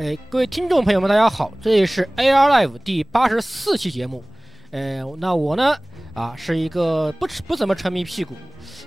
哎，各位听众朋友们，大家好，这里是 AR Live 第八十四期节目。呃，那我呢，啊，是一个不不怎么沉迷屁股，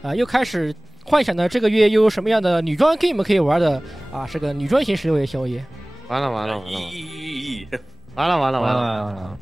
啊，又开始幻想呢这个月又有什么样的女装 game 可以玩的啊，是个女装型十六夜宵夜。完了完了完了咦，完了完了完了，完了，这样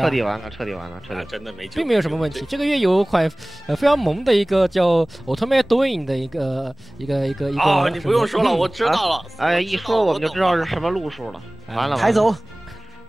彻底完了彻底完了彻啊底。真的没救，并没有什么问题。这个月有一款呃非常萌的一个叫 Automatic Doing 的一个一个一个一个。哦，你不用说了，嗯我知道了。哎，一说我们就知道是什么路数了。哎完了，抬走，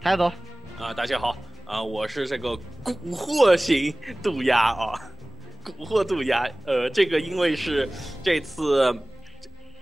抬走。啊！大家好啊，我是这个蛊惑型渡鸦啊，蛊惑渡鸦。呃，这个因为是这次。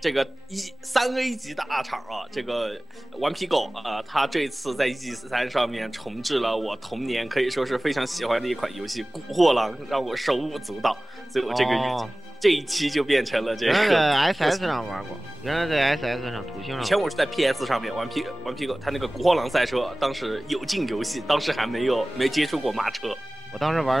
这个一三 A 级大厂啊，这个顽皮狗啊，他这次在 E 三上面重置了我童年可以说是非常喜欢的一款游戏《古惑狼》，让我手舞足蹈，所以我这个这一期就变成了这原来个。在 SS 上玩过，原来在 SS 上图形上。以前我是在 PS 上面玩皮玩皮狗，他那个《古惑狼赛车》当时有进游戏，当时还没有没接触过马车。我当时玩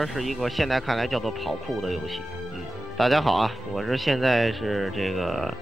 的是一个现在看来叫做跑酷的游戏。嗯，大家好啊，我是现在是这个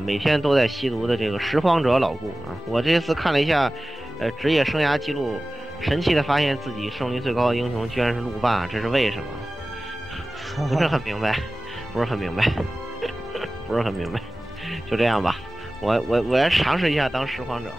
每天都在吸毒的这个拾荒者老顾啊。我这次看了一下，呃职业生涯记录，神奇的发现自己胜率最高的英雄居然是路霸，这是为什么？不是很明白，不是很明白，不是很明白，就这样吧。我我我来尝试一下当拾荒者。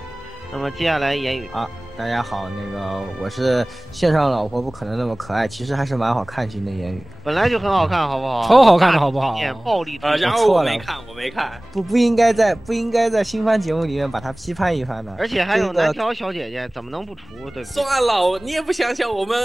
那么接下来言语啊，大家好，那个我是线上老婆不可能那么可爱，其实还是蛮好看型的言语，本来就很好看，好不好？超好看的好不好演暴力推呃，荐然后错了我没看，我没看。不不应该在不应该在新番节目里面把它批判一番的。而且还有这个南条小姐姐，怎么能不除？对不对？算了，你也不想想，我们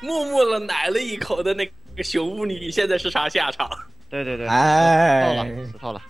默默的奶了一口的那个熊巫女现在是啥下场？对对对，哎死透了，死透了。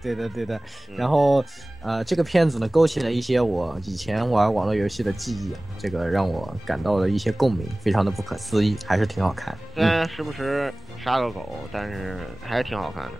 对的对的，嗯然后呃，这个片子呢勾起了一些我以前玩网络游戏的记忆，这个让我感到了一些共鸣，非常的不可思议，还是挺好看。虽然时不时杀个狗，但是还是挺好看的。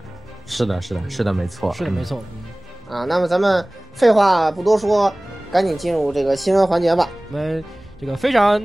是的，是的，是的，没错，嗯是的，没。错。嗯啊，那么咱们废话不多说，赶紧进入这个新闻环节吧。我们这个非常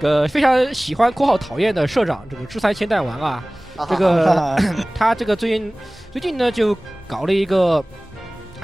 呃非常喜欢（括号讨厌）的社长，这个制裁千代丸啊，啊这个他这个最近最近呢就搞了一个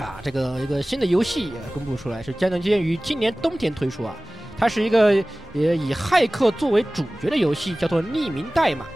啊这个一个新的游戏也公布出来，是将能将于今年冬天推出啊。它是一个也以骇客作为主角的游戏，叫做《匿名代码》。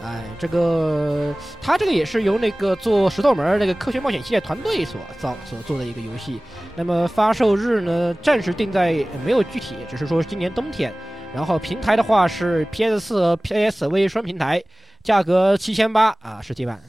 哎，这个它这个也是由那个做石头门那个科学冒险系列团队所造所做的一个游戏。那么发售日呢，暂时定在没有具体，只是说今年冬天。然后平台的话是 PS 四和 PSV 双平台，价格七千八啊，实体版。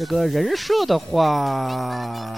这个人设的话，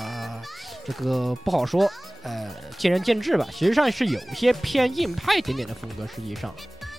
这个不好说，呃，见仁见智吧。实际上是有些偏硬派一点点的风格，实际上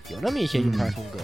有那么一些硬派风格。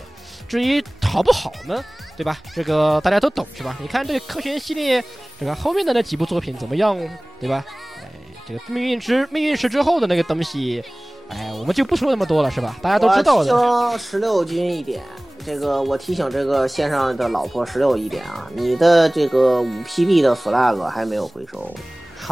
至于好不好呢，对吧？这个大家都懂是吧？你看这科学系列，这个后面的那几部作品怎么样，对吧？哎，这个命运之命运石之后的那个东西，哎，我们就不说那么多了，是吧？大家都知道的。我提醒十六军一点，这个我提醒这个线上的老婆十六一点啊，你的这个五 PB 的 flag 还没有回收。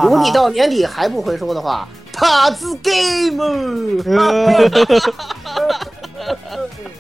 如果你到年底还不回收的话，塔子 game。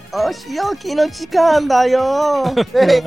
哦，需要给了几干的哟。对对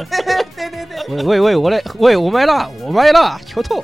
对对对，喂喂喂，我来，喂，我买了，我买了，球透。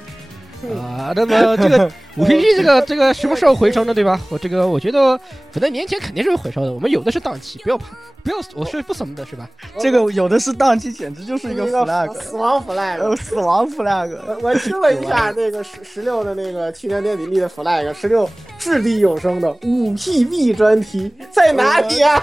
啊，那么这个 五 P P 这个这个什么时候回收呢？对吧？我这个我觉得，反正年前肯定是会回收的。我们有的是档期，不要怕，不要，我是不怂的，是吧？这个有的是档期，简直就是一个 flag，死亡 flag。呃，死亡 flag。我我听了一下那个十十六的那个去年年底立的 flag，十六掷地有声的五 PB 专题在哪里呀、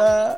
呃，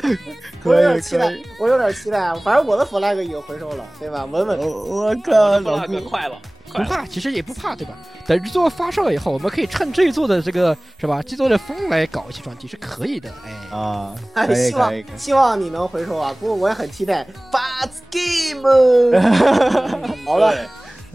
我有可以点期待。，我有点期待。反正我的 flag 已经回收了，对吧？稳稳的。我我靠，老那顾个快了，快了。不怕，其实也不怕，对吧？等日作发售了以后，我们可以趁这一座的这个是吧，这座的风来搞一些专题是可以的。哎，啊，希望。希望你能回收啊！不过我也很期待 But Game。好了，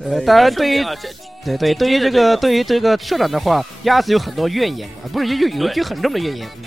呃，当然对于对对，对于这个对于这个社长的话，鸭子有很多怨言啊，不是有有有一句很重的怨言，嗯，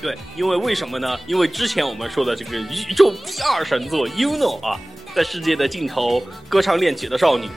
对，因为为什么呢？因为之前我们说的这个宇宙第二神作 UNO 啊，在世界的尽头歌唱恋曲的少女，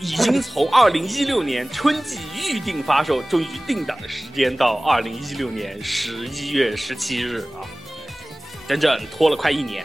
已经从二零一六年春季预定发售，终于定档的时间到二零一六年十一月十七日啊，整整拖了快一年。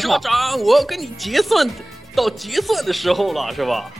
社长，我要跟你结算，到结算的时候了，是吧？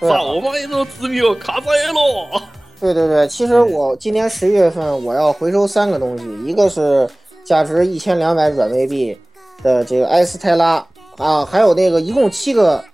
早买的资料卡在了。对对对，其实我今年十一月份我要回收三个东西，一个是价值一千两百软妹币的这个埃斯泰拉啊，还有那个一共七个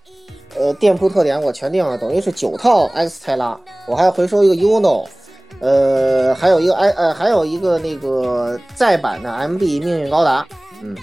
呃店铺特点我全定了，等于是九套 X 泰拉，我还要回收一个 Uno，呃，还有一个 I 呃还有一个那个再版的 MB 命运高达，嗯，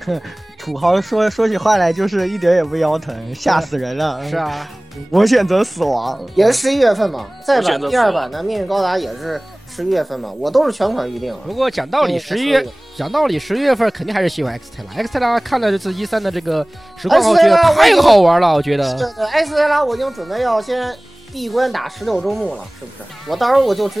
土豪说说起话来就是一点也不腰疼，吓死人了。是，啊，我选择死亡。也是十一月份嘛，再版第二版的命运高达也是十一月份嘛，我都是全款预定啊。不过讲道理，十一月讲道理，十一月份肯定还是喜欢 X 泰拉。X 泰拉看了这次一三的这个实况后，我觉得 X 太好玩了，我觉得。对，埃斯泰拉我已经准备要先闭关打十六周目了，是不是？我到时候我就直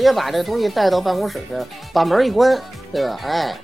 接把这东西带到办公室去，把门一关，对吧？哎，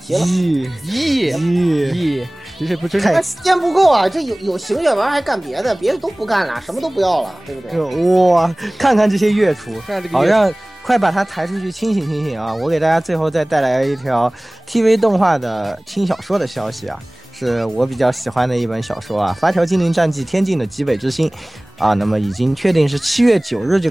行了。咦咦咦，咦，真是不真太是但时间不够啊，这有有行月玩还干别的，别的都不干了，什么都不要了，对不对？这哇，看看这些月厨，看这个月好让快把它抬出去清醒清醒啊！我给大家最后再带来一条 TV 动画的轻小说的消息啊，是我比较喜欢的一本小说啊，《发条精灵战记：天境的极北之星》啊，那么已经确定是七月九日就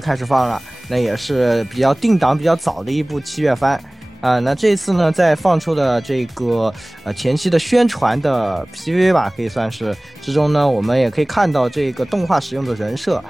开始放了，那也是比较定档比较早的一部七月番。啊，那这次呢，在放出的这个呃前期的宣传的 PV 吧，可以算是之中呢，我们也可以看到这个动画使用的人设，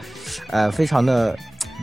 呃，非常的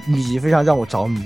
迷，非常让我着迷，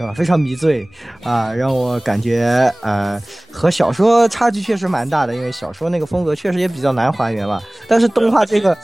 是吧？非常迷醉啊、让我感觉呃和小说差距确实蛮大的，因为小说那个风格确实也比较难还原嘛。但是动画这个，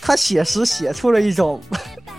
他写实写出了一种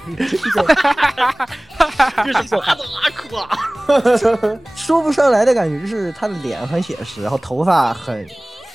一种 就是马德拉克啊，说不上来的感觉，就是他的脸很写实，然后头发很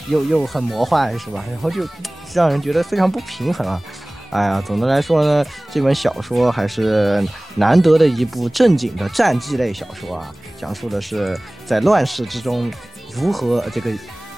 又又很魔幻，是吧？然后就让人觉得非常不平衡啊。哎呀，总的来说呢，这本小说还是难得的一部正经的战记类小说啊，讲述的是在乱世之中如何这个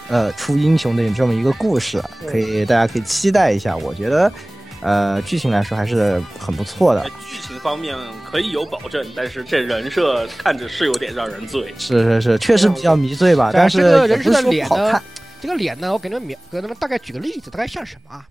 呃出英雄的这么一个故事，可以大家可以期待一下。我觉得呃剧情来说还是很不错的。剧情方面可以有保证，但是这人设看着是有点让人醉。是是是，确实比较迷醉吧，但是这个人设的脸呢不好看。这个脸呢，我给你们描，给他们大概举个例子，大概像什么啊？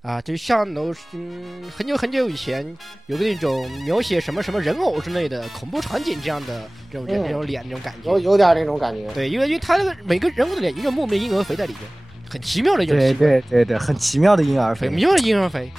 啊，就像 no，嗯，很久很久以前有个那种描写什么什么人偶之类的恐怖场景这样的这种人、嗯那种脸那种感觉。有有点那种感觉。对，因为因为他那个每个人物的脸有一种莫名婴儿肥在里面，很奇妙的一种对对对对，很奇妙的婴儿肥，很奇妙的婴儿肥，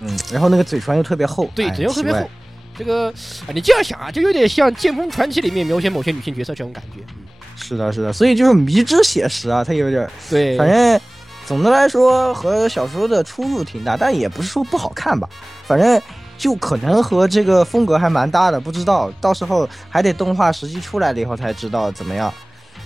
嗯，然后那个嘴唇又特别厚，对，哎嘴又特别。厚。这个啊，你这样想啊，就有点像《剑锋传奇》里面描写某些女性角色这种感觉。嗯，是的，是的，所以就是迷之写实啊，它有点，对，反正总的来说和小说的出入挺大，但也不是说不好看吧，反正就可能和这个风格还蛮搭的，不知道到时候还得动画实际出来了以后才知道怎么样。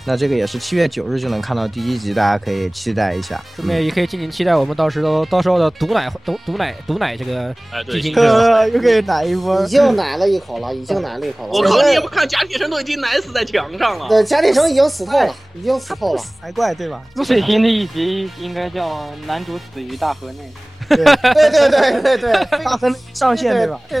那这个也是七月九日就能看到第一集，大家可以期待一下。顺便也可以敬请期待我们到时候到时候的毒奶毒毒奶毒奶这个哎，对，剧情是的呃，又可以奶一波已。经奶了一口了，已经奶了一口了。我靠，你也不看贾铁城都已经奶死在墙上了。对贾铁城已经死透了，已经死透了。才怪对吧？最新的一集应该叫“男主死于大河内对对对对对，大分上线对吧？对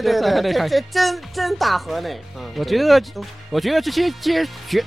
对对对真真大河内。嗯，我觉得，我觉得这些这些角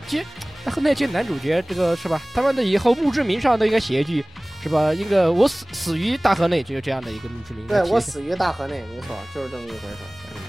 这和那些男主角，这个是吧？他们的以后墓志铭上都应该写一句，是吧？一个我死死于大河内，就是这样的一个墓志铭。对我死于大河内，没错，就是这么一回事。嗯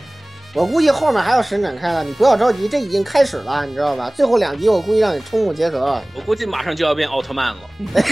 我估计后面还要伸展开了，你不要着急，这已经开始了，你知道吧？最后两集我估计让你瞠目结舌。我估计马上就要变奥特曼了。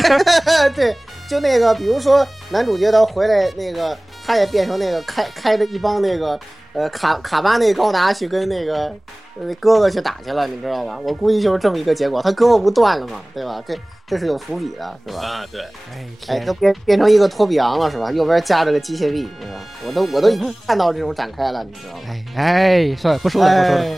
对，就那个，比如说男主角他回来，那个他也变成那个开开着一帮那个呃卡卡巴内高达去跟那个呃哥哥去打去了，你知道吧？我估计就是这么一个结果，他胳膊不断了嘛，对吧？这这是有伏笔的，是吧？啊，对，哎哎，都，变变成一个托比昂了，是吧？右边夹着个机械臂，对吧？我都我都已经 看到这种展开了，你知道吧？哎哎，算了，不说了，不说了，哎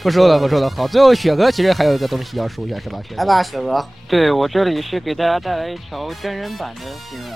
不说了，不说了。好，最后雪哥其实还有一个东西要说一下，是吧？雪哥来吧，雪哥，”。对我这里是给大家带来一条真人版的新闻。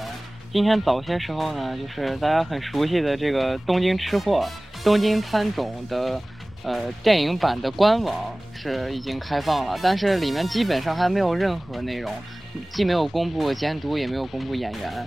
今天早些时候呢，就是大家很熟悉的这个《东京吃货》《东京喰种》的呃电影版的官网是已经开放了，但是里面基本上还没有任何内容，既没有公布监督，也没有公布演员。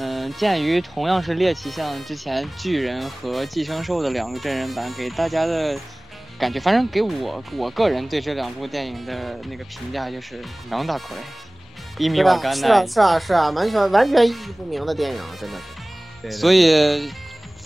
嗯，鉴于同样是猎奇像之前巨人和寄生兽的两个真人版，给大家的感觉，反正给我我个人对这两部电影的那个评价就是能打可以，一米对吧？瓦干奈。是啊，是啊，是啊，完全完全意义不明的电影，真的是。对所以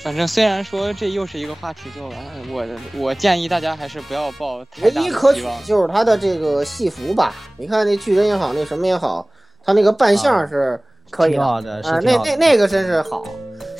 反正虽然说这又是一个话题做完，我我建议大家还是不要抱太大唯一可。取就是他的这个戏服吧，你看那巨人也好，那什么也好，他那个扮相是可以的挺好的，是啊，挺好的那那那个真是好。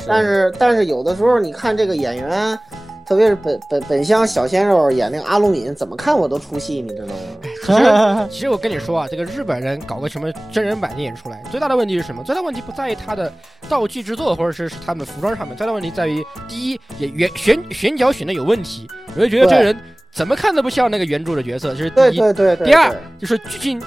但是但是有的时候你看这个演员，特别是本本本乡小鲜肉演那个阿鲁敏，怎么看我都出戏，你知道吗？其实其实我跟你说啊，这个日本人搞个什么真人版电影出来，最大的问题是什么？最大问题不在于他的道具制作，或者是是他们服装上面，最大问题在于第一，演员选选角选的有问题，我就觉得这个人怎么看都不像那个原著的角色，这是第对一。对对对。第二就是剧情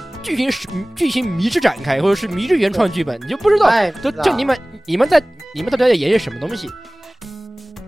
剧情是剧情迷之展开，或者是迷之原创剧本，你就不知道哎，就就你们你们在你们到底在演些什么东西？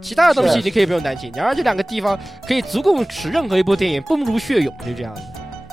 其他的东西你可以不用担心，然而这两个地方可以足够使任何一部电影崩如血涌，就这样子。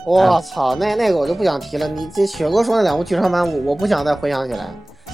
我操，那那个我就不想提了。你这雪哥说那两部剧场版，我我不想再回想起来，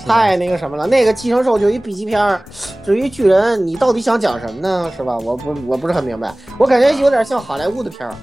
太那个什么了。那个寄生兽就一 B 级片儿，至于巨人，你到底想讲什么呢？是吧？我不我不是很明白，我感觉有点像好莱坞的片儿，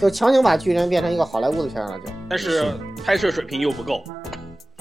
就强行把巨人变成一个好莱坞的片儿了，就。但是拍摄水平又不够。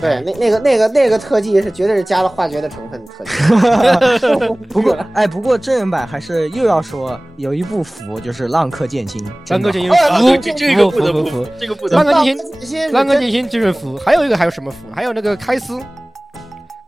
对，那那个那个那个特技是绝对是加了化学的成分的特技。不过，哎，不过真人版还是又要说有一部服，就是《浪客剑心》，浪客剑心服这这个服不得不服服，这个不得不浪客剑心心浪客剑心就是服，还有一个还有什么服？还有那个开司，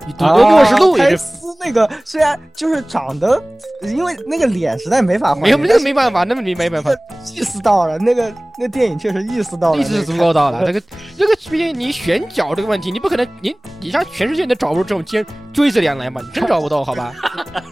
你赌啊博给我是路也开是司那个虽然就是长得，因为那个脸实在没法没有换，这个没办法，那么你没办法，意思到了，那个那电影确实意思到了，意思是足够到了。那个这个毕竟你选角这个问题，你不可能你你像全世界你都找不出这种尖锥子脸来嘛？你真找不到好吧？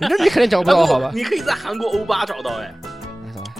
你这你肯定找不到好吧？你可以在韩国欧巴找到哎。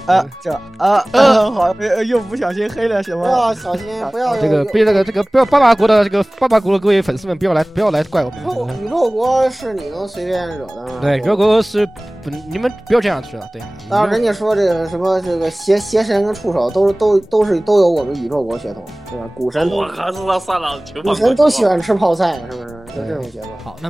啊，这啊呃 好，呃又不小心黑了什不么？要小心，不要这个有不要这个这个不要爸爸国的这个爸爸国的各位粉丝们不要来不要来怪我宇宙们。宇宙国是你能随便惹的吗？对，宇宙国是不你们不要这样子了，对。当然，人家说这个什么这个邪邪神跟触手都是都都是都有我们宇宙国血统，对吧？古神都我靠，算了算了，古神都喜欢吃泡菜，是不是？就这种结果。好，那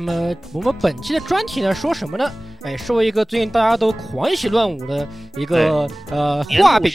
么我们本期的专题呢，说什么呢？哎，说一个最近大家都狂喜乱舞的一个呃画饼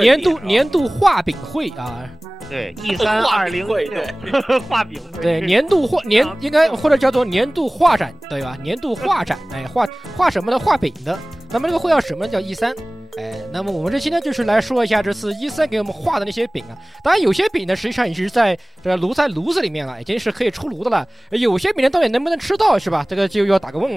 年度年度画饼会啊，对一三二零会对 画饼会，对，年度画年应该或者叫做年度画展，对吧？年度画展，哎，画画什么的？画饼的。咱们这个会叫什么呢？叫一三。哎，那么我们这期呢，就是来说一下这次 E 三给我们画的那些饼啊。当然，有些饼呢，实际上已经是在这个炉在炉子里面了，已经是可以出炉的了。有些饼呢，到底能不能吃到，是吧？这个就要打个问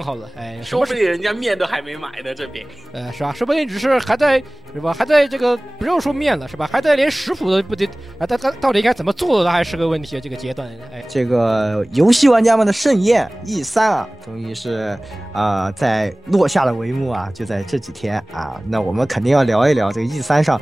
号了。哎，说不定人家面都还没买呢，这饼。呃，是吧？说不定只是还在，是吧？还在这个不用说面了，是吧？还在连食谱都不得啊，它它到底应该怎么做的还是个问题。这个阶段，哎，这个游戏玩家们的盛宴 E 三啊，终于是啊、在落下了帷幕啊，就在这几天啊。那我们肯定要聊一聊这个 E 三上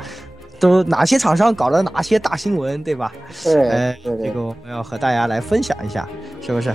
都哪些厂商搞了哪些大新闻，对吧？对哎，这个我们要和大家来分享一下，是不是？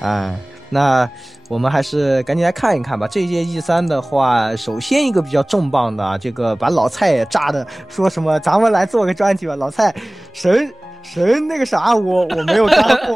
啊，那我们还是赶紧来看一看吧。这届 E 三的话，首先一个比较重磅的啊，这个把老蔡也炸的，说什么咱们来做个专题吧，老蔡神。神那个啥，我我没有干货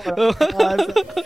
啊，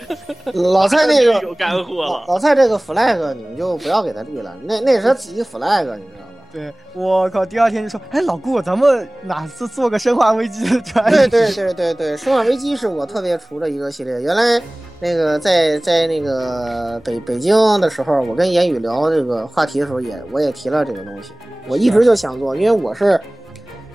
老蔡那个有干货老了。老蔡这个 flag 你们就不要给他立了，那那是他自己 flag，你知道吧？对，我靠！第二天就说，哎，老顾，咱们哪次做个《生化危机》的专？对对对对对，《生化危机》是我特别除的一个系列。原来那个在在那个北北京的时候，我跟言语聊这个话题的时候也，我也提了这个东西。我一直就想做，因为我是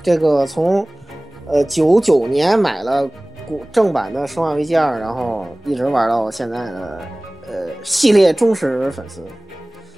这个从呃九九年买了古正版的《生化危机二》，然后一直玩到现在的呃系列忠实粉丝。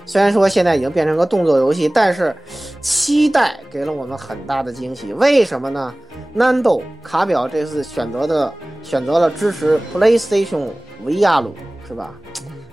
虽然说现在已经变成个动作游戏，但是期待给了我们很大的惊喜。为什么呢？Nando 卡表这次选择的选择了支持 PlayStation VR，是吧？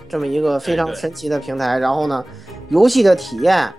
这么一个非常神奇的平台。然后呢，游戏的体验，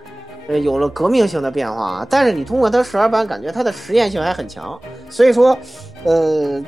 呃，有了革命性的变化啊。但是你通过它十二版，感觉它的实验性还很强。所以说，呃，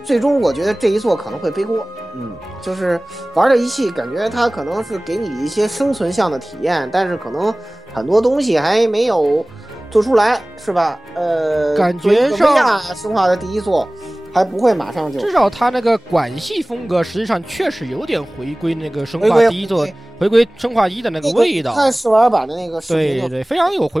最终我觉得这一座可能会背锅。嗯，就是玩这一系，感觉它可能是给你一些生存向的体验，但是可能很多东西还没有做出来，是吧？呃，感觉上生化的第一座，还不会马上就 至少它那个管系风格实际上确实有点回归那个生化第一座，回归生化一的那个味道。看试玩版的那个对对对，非常有回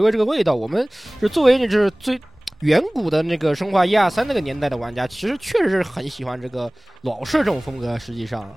归这个味道。我们是作为就是最远古的那个生化一二三那个年代的玩家，其实确实是很喜欢这个老式这种风格。实际上，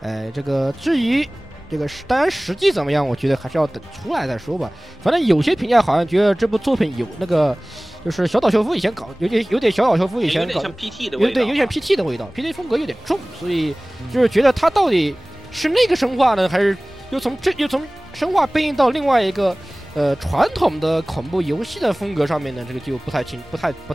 哎，这个至于这个当然实际怎么样，我觉得还是要等出来再说吧。反正有些评价好像觉得这部作品有那个，就是小岛秀夫以前搞有点有点小岛秀夫以前搞有点像 PT 的味道，有对有点 PT 的味道，PT 风格有点重，所以就是觉得他到底是那个生化呢，还是又从这又从生化变异到另外一个呃传统的恐怖游戏的风格上面呢？这个就不太清，不太不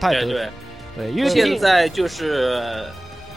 太得对对。对，因为现在就是，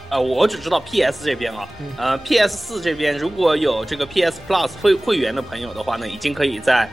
呃，我只知道 PS 这边啊，嗯呃，PS 四这边如果有这个 PS Plus 会会员的朋友的话呢，已经可以在，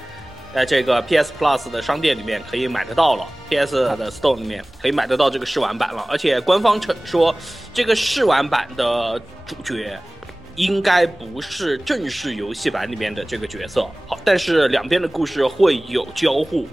呃，这个 PS Plus 的商店里面可以买得到了，PS 的 Store 里面可以买得到这个试玩版了，而且官方称说这个试玩版的主角。应该不是正式游戏版里面的这个角色，好，但是两边的故事会有交互，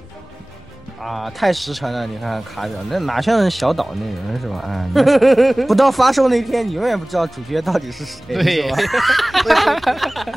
啊，太实诚了！你看卡表，那哪像小岛那人是吧？啊，你不到发售那天，你永远不知道主角到底是谁，对是吧？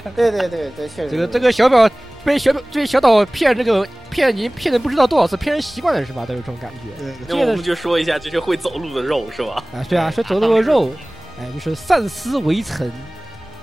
对对对对，确实这个这个小表被小表这小岛骗这个骗已经骗的不知道多少次，骗人习惯了是吧？都有这种感觉。那我们就说一下这些会走路的肉是吧？啊，对啊，说走路的肉，哎，就是散丝围城，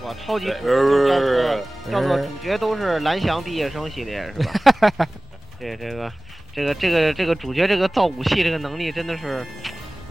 哇，超级呃叫做主角都是蓝翔毕业生系列是吧？对这个这个这个这个主角这个造武器这个能力真的是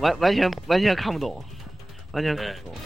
完完全完全看不懂，完全看不懂。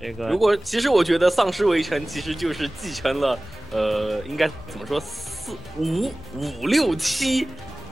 这个如果其实我觉得《丧尸围城》其实就是继承了呃，应该怎么说四五五六七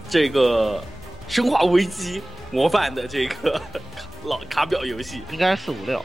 这个《生化危机》模范的这个 老卡表游戏，应该是四五六，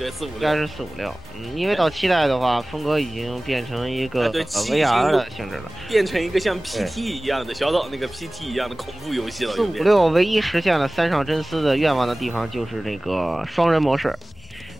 对四五应该。是四五六。嗯，因为到七代的话，风格已经变成一个、VR 的性质了。变成一个像 PT 一样的小岛那个 PT 一样的恐怖游戏了，四。五六唯一实现了三上真司的愿望的地方就是那个双人模式，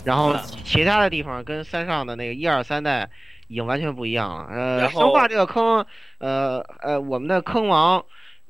然后啊其他的地方跟三上的那个一二三代已经完全不一样了。呃，生化这个坑，呃呃，我们的坑王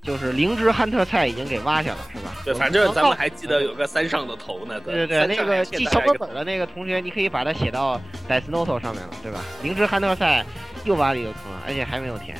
就是灵芝汉特菜已经给挖下了，是吧？对，反正咱们还记得有个三上的头呢。对对对，那个记小本本的那个同学，你可以把它写到 Death Note 上面了，对吧？灵芝汉特菜又挖了一个坑，而且还没有填。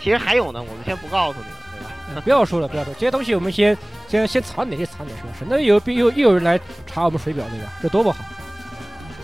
其实还有呢，我们先不告诉你了，对吧？不要说了，不要说这些东西，我们先先先藏点，先藏点是吧？省得有又又有人来查我们水表，对吧？这多不好。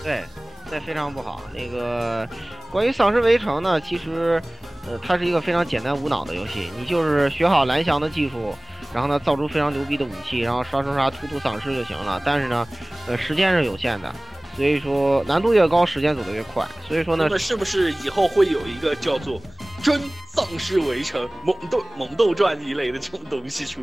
对，这非常不好。那个关于丧尸围城呢，其实呃，它是一个非常简单无脑的游戏，你就是学好蓝翔的技术，然后呢造出非常牛逼的武器，然后刷刷刷突突丧尸就行了。但是呢，呃，时间是有限的，所以说难度越高，时间走得越快。所以说呢那，么是不是以后会有一个叫做“真丧尸围城”、“猛斗猛斗传”一类的这种东西出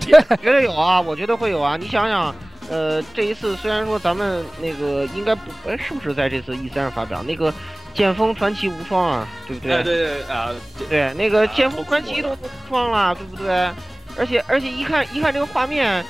现？绝对有啊，我觉得会有啊。你想想，呃，这一次虽然说咱们那个应该不，哎，是不是在这次 E 三上发表那个剑锋传奇无双啊？对不对？哎，对对啊，这对，那个啊剑锋传奇都无双了，对不对？而且而且一看一看这个画面，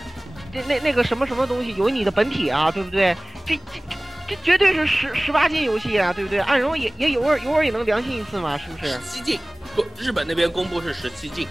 这那那个什么什么东西有你的本体啊，对不对？这这这绝对是十十八禁游戏啊，对不对？暗荣也也有味儿有味儿也能良心一次嘛，是不是十？七禁，不，日本那边公布是十七禁。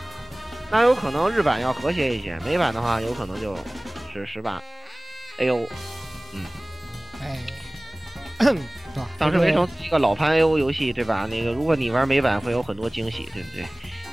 那有可能日版要和谐一些，美版的话有可能就是十八。哎呦，哎，对吧？当时围城是一个老盘 A O 游戏，对吧？那个如果你玩美版会有很多惊喜，对不对？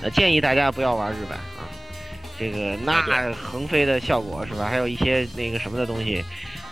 呃，建议大家不要玩日版啊，这个那横飞的效果是吧？还有一些那个什么的东西，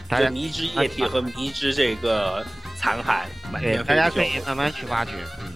大家迷之液体和迷之这个残骸，对大家可以慢慢去挖掘。嗯，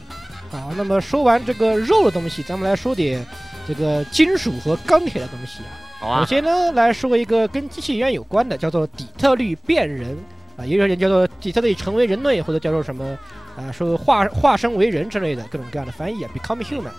好，那么说完这个肉的东西，咱们来说点这个金属和钢铁的东西啊。首，先呢，来说一个跟机器人有关的，叫做底特律变人啊，也有人叫做底特律成为人类，或者叫做什么啊，说化化身为人之类的各种各样的翻译啊，become human。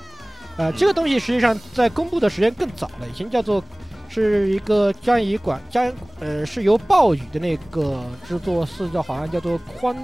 啊，这个东西实际上在公布的时间更早了，以前叫做是一个将以管将呃是由暴雨的那个制作室叫好像叫做宽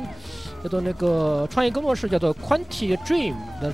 叫做那个创意工作室叫做 Quantic Dream 的，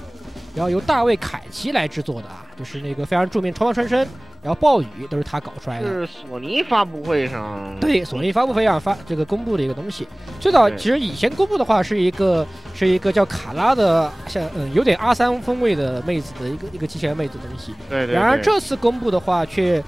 然后由大卫凯奇来制作的啊，就是那个非常著名《超凡传身》，然后暴雨都是他搞出来的。是索尼发布会上对，索尼发布会上发这个公布的一个东西。最早其实以前公布的话是一个是一个叫卡拉的，像嗯有点阿三风味的妹子的一个一个机器人妹子的东西。对对，然而这次公布的话却，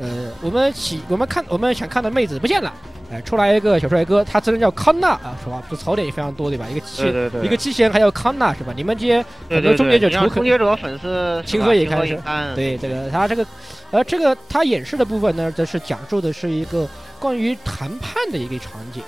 呃，我们喜我们看我们想看的妹子不见了，哎，出来一个小帅哥，他自称叫康纳啊，是吧？这槽点也非常多，对吧？一个机一个机器人还有康纳是吧？你们这些很多终结者终结者粉丝情何以堪是何以堪？对这个他这个，呃，这个他演示的部分呢，则是讲述的是一个关于谈判的一个场景。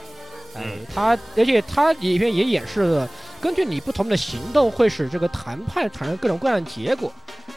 哎他，而且他里面也演示了，根据你不同的行动会使这个谈判产生各种各样的结果，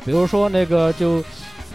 比如说那个就。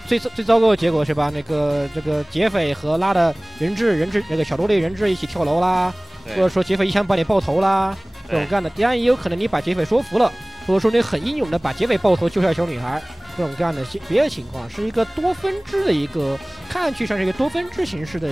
最最糟糕的结果是吧？那个这个劫匪和拉的人质人质那个小萝莉人质一起跳楼啦，或者说劫匪一枪把你爆头啦，各种对各样的。当然也有可能你把劫匪说服了，或者说你很英勇的把劫匪爆头救下小女孩，各种各样的别的情况，是一个多分支的一个，看上去像是一个多分支形式的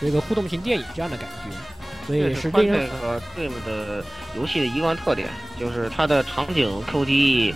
这个互动型电影这样的感觉，所以这是宽这是令人个 Dream 的游戏的一贯特点，就是它的场景 QTE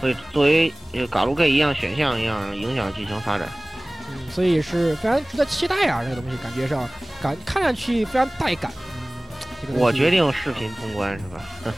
会作为呃嘎鲁 gay 一样选项一样影响剧情发展。嗯，所以是非常值得期待啊！这个东西感觉上感看上去非常带感。嗯，这个我决定视频通关是吧？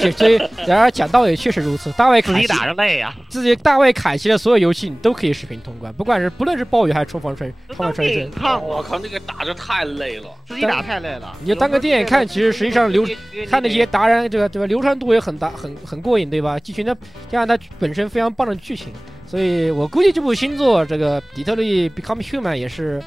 这所以然而讲道理确实如此，大卫凯奇自己打着累呀，自己大卫凯奇的所有游戏你都可以视频通关，不管是不论是暴雨还是冲锋穿冲锋传电真影，看，我靠，那个打着太累了。自己打太累了。你就当个电影看，其实实际上流看那些些达人，这个对吧？流传度也很大，很很过瘾，对吧？剧情的加上它本身非常棒的剧情，所以我估计这部新作这个《底特律 Become Human》也是，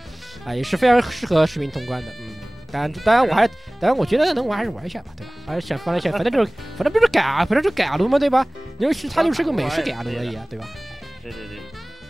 啊、也是非常适合视频通关的。嗯，当然，当然我还，当然我觉得能玩还是玩一下吧，对吧？还是想放在想，反正就是，反正不是改啊，反正就改路嘛，对吧？因为是它就是个美式改路而已啊，对吧？对对对，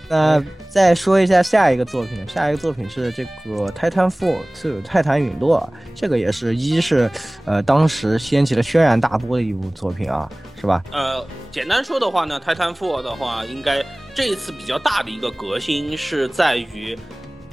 那再说一下下一个作品，下一个作品是这个《Titanfall 2》泰坦陨落，这个也是一是呃当时掀起了轩然大波的一部作品啊，是吧？呃，简单说的话呢，Titanfall 的话，应该这一次比较大的一个革新是在于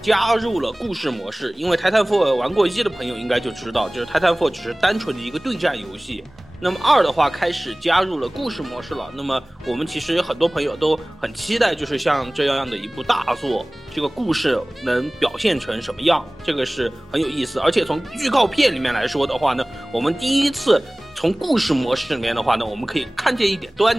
加入了故事模式。因为 Titanfall 玩过一的朋友应该就知道，就是 Titanfall 只是单纯的一个对战游戏。那么二的话开始加入了故事模式了。那么我们其实很多朋友都很期待，就是像这样的一部大作，这个故事能表现成什么样，这个是很有意思。而且从预告片里面来说的话呢，我们第一次从故事模式里面的话呢，我们可以看见一点端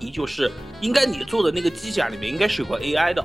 倪，就是应该你做的那个机甲里面应该是有个 AI 的，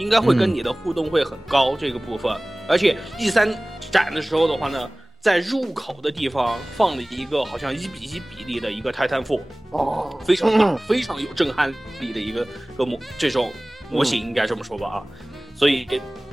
应该会跟你的互动会很高、这个部分。而且 E 三展的时候的话呢，在入口的地方放了一个好像一比一比例的一个 Titanfall，哦，非常大、非常有震撼力的一个个模这种模型，应该这么说吧啊。所以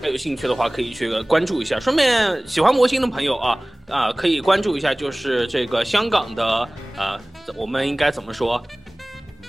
大，有兴趣的话可以去关注一下。顺便，喜欢模型的朋友啊啊，可以关注一下，就是这个香港的呃，我们应该怎么说？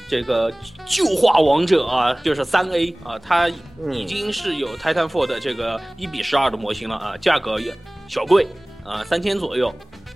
这个旧化王者啊，就是三 A 啊，它已经是有 Titanfall 的这个一比十二的模型了啊，价格也小贵啊，三千左右。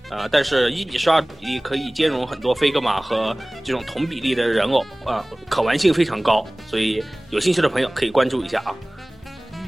啊，但是一比十二比例可以兼容很多飞格玛和这种同比例的人偶啊，可玩性非常高，所以有兴趣的朋友可以关注一下啊。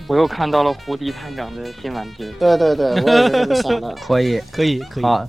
我又看到了胡迪探长的新玩具。对对对，我也是这么想的。可以，可以，可以。好，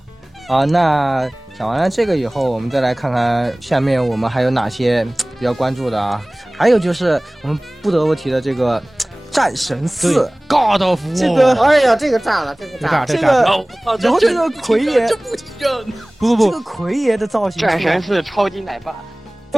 啊，那讲完了这个以后，我们再来看看下面我们还有哪些比较关注的啊？还有就是我们不得不提的这个《战神四，God of War，这个哎呀，这个炸了，这个炸了。这个哦，然后这个奎爷这不听证，不不不，这个奎爷的造型战神四超级奶爸，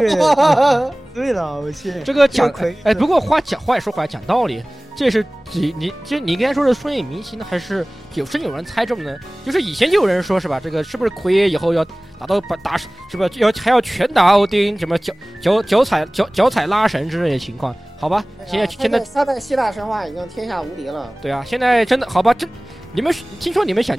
对 对了，我去，这个讲奎哎，不过话讲话也说回来，讲道理，这是你你这你刚才说的双眼明星呢，还是有真有人猜中呢？就是以前就有人说是吧，这个是不是奎爷以后要打到把打是不是要还要拳打奥丁，什么脚脚脚踩脚脚踩拉绳之类的情况？好吧，现在现在他在希腊神话已经天下无敌了。对啊，现在真的好吧，真你们听说你们想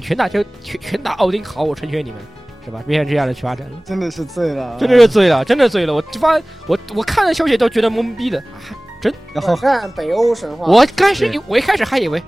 拳打就拳拳打奥丁，好，我成全你们，是吧？变成这样的去发展了。真的是醉了，真的是醉了，真的醉了！我发我我看了消息都觉得懵逼的啊！然后看北欧神话，我开始对我一开始还以为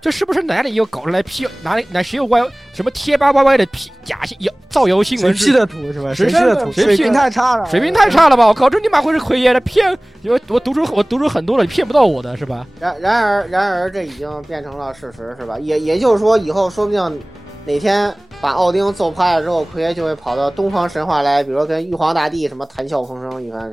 这是不是哪里又搞出来 P 哪里哪谁又歪什么贴吧 YY 的 P 假新谣造谣新闻谁 P 的图是吧？谁的图？谁水平太差了，水平太差了吧！我靠，这你妈会是奎爷的骗？因为我读书我读书很多了，你骗不到我的是吧？然然而然而这已经变成了事实，是吧？也也就是说，以后说不定哪天把奥丁揍趴了之后，奎爷就会跑到东方神话来，比如说跟玉皇大帝什么谈笑风生，一番？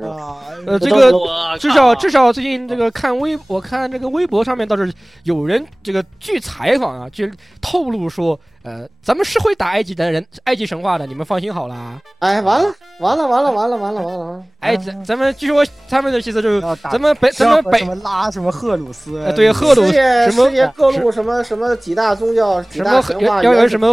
啊，呃，这个至少至少最近这个看微，我看这个微博上面倒是有人这个据采访啊，据透露说，呃，咱们是会打埃及的人，埃及神话的，你们放心好啦。哎，完了完了完了完了完了完了完了！哎，咱咱们据说他们的意思就是，咱们北咱们北什么拉什么赫鲁斯呃，对赫鲁世界什么世界各路什么什么几大宗教、什么要要有什么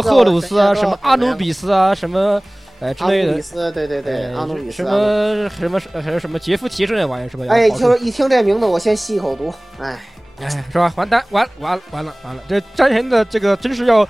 赫鲁斯啊，什么阿努比斯啊，什么哎之阿努类的。比斯，对对对，呃阿努比斯。什么什么还有什么杰夫提这类玩意儿是吧？哎，一听一听这名字，我先吸一口毒。哎，哎，是吧？完蛋，完完完了完了，这战神的这个真是要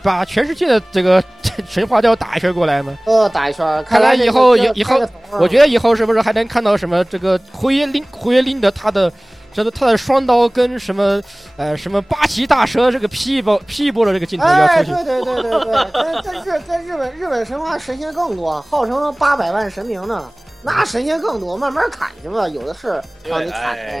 把全世界的这个 神话都要打一圈过来吗？呃，打一圈。看来以后以以后，我觉得得以后是不是还能看到什么这个胡耶林胡耶林的他的这个他的双刀跟什么呃什么八岐大蛇这个劈一波劈一波的这个镜头要哎，出去对？对对对对，在在日在日本日本神话神仙更多，号称八百万神明呢，那神仙更多，慢慢砍去吧，有的是让你砍哎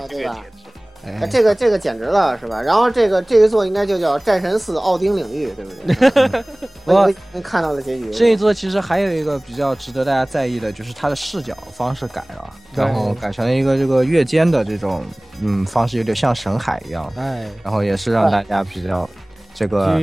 的，，对吧？这个哎哎这个这个简直了，是吧？然后这个这一座应该就叫战神四奥丁领域，对不对？我我已经看到了结局。这一座其实还有一个比较值得大家在意的，就是它的视角方式改了，然后改成了一个这个月间的这种嗯方式，有点像神海一样，哎，然后也是让大家比较这个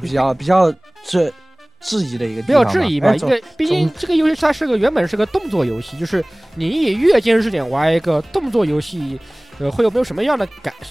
比较比较这质疑的一个地不要质疑吧，因为毕竟这个游戏它是个原本是个动作游戏，就是你以月间视点玩一个动作游戏，呃，会有没有什么样的感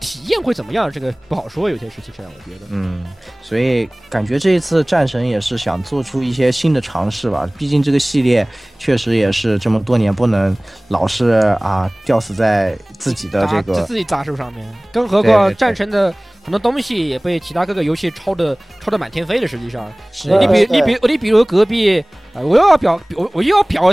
体验会怎么样？这个不好说，有些事情这样我觉得。嗯，所以感觉这一次战神也是想做出一些新的尝试吧。毕竟这个系列确实也是这么多年不能老是啊吊死在自己的这个自己砸手上面，更何况战神的很多东西也被其他各个游戏抄的抄的满天飞的。实际上，是你比你比你比如隔壁啊、我又要表我我又要表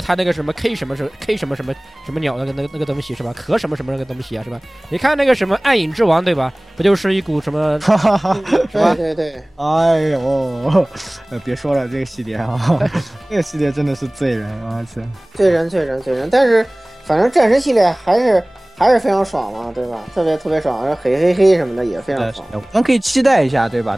他那个什么 K 什么什么 K 什么什么什么鸟那个那个那个东西是吧？壳什么什么那个东西啊是吧？你看那个什么暗影之王对吧？不就是一股什么 是吧对对对，哎呦，呃，别说了，这个系列啊，这个系列真的是醉人啊！这醉人醉人醉人，但是反正战神系列还是还是非常爽嘛，对吧？特别特别爽，然后嘿嘿嘿什么的也非常爽。我们可以期待一下，对吧？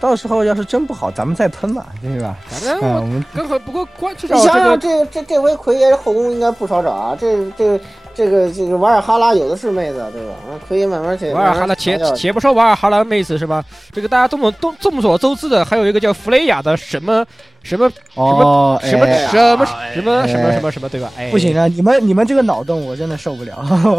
到时候要是真不好，咱们再喷嘛，对吧？反正啊，我我们刚好不过关至你想想，这这这这回奎爷后宫应该不少找啊，这这这个这个瓦尔哈拉有的是妹子，对吧？啊，奎爷慢慢去。瓦尔哈拉，且且不说瓦尔哈拉妹子是吧？这个大家众所众众所周知的，还有一个叫弗雷亚的什么什么什么，什么哎什么哎什么什么哎什么什么，对吧？哎，不行啊！你们你们这个脑洞我真的受不了。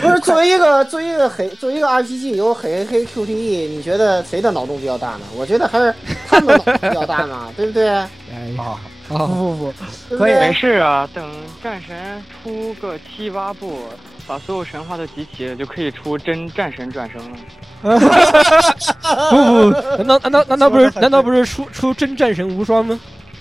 不是作为一个作为一个黑作为一个 RPG 有黑黑 QTE，你觉得谁的脑洞比较大呢？我觉得还是他们的脑洞比较大嘛，对不对？哎，好，不 不，不可以没？事啊，等战神出个七八部，把所有神话都集齐了，就可以出真战神转生了。不不，难道难道难道不是 难道不是出出真战神无双吗？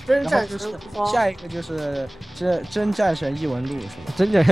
真战神无双下一个就是真真战神异闻录是吧？真战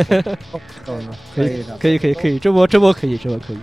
懂了，可以可以的，可以可以可以，这波这波可以这波可以。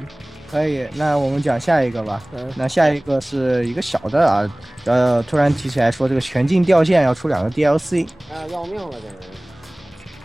可以。那我们讲下一个吧。嗯，那下一个是一个小的啊，呃，突然提起来说这个全境掉线要出两个 DLC。啊，要命了，简直！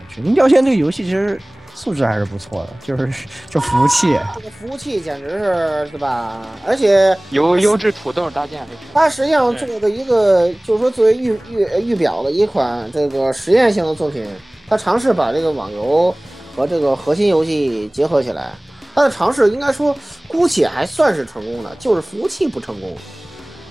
全境掉线这个游戏其实素质还是不错的，就是就服务器。这个服务器简直是，对吧？而且优优质土豆搭建，它实际上做的一个，就是说作为预预预表的一款这个实验性的作品，它尝试把这个网游和这个核心游戏结合起来。它的尝试应该说姑且还算是成功的，就是服务器不成功。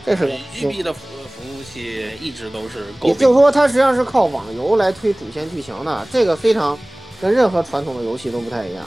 这是育碧的服服务器一直都是。也就是说，它实际上是靠网游来推主线剧情的，这个非常跟任何传统的游戏都不太一样，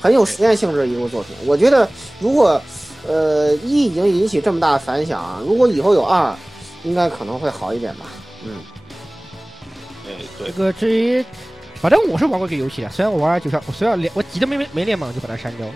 很有实验性质的一部作品。我觉得，如果呃一已经引起这么大反响啊，如果以后有二，应该可能会好一点吧。嗯，哎，对这，个至于，反正我是玩过这个游戏的，虽然我玩就上，我虽然连我急得没没没脸嘛，就把它删掉了，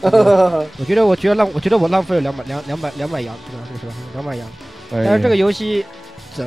对吧？我觉得我觉得浪，我觉得我浪费了两百两两百两百洋，对吧？这个是吧？两百洋。但是这个游戏，这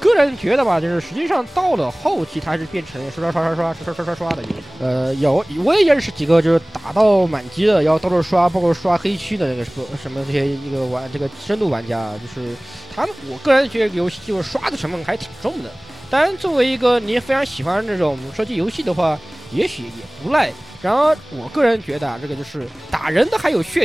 个人觉得吧，就是实际上到了后期，它是变成刷刷刷刷刷刷刷刷刷的游戏。呃，有我也认识几个就是打到满级的，要到处刷，包括刷黑区的那个什么什么这些一个玩这个深度玩家，就是他们，我个人觉得游戏就是刷的成分还挺重的。当然，作为一个你非常喜欢这种射击游戏的话，也许也不赖。然而，我个人觉得啊，这个就是打人的还有血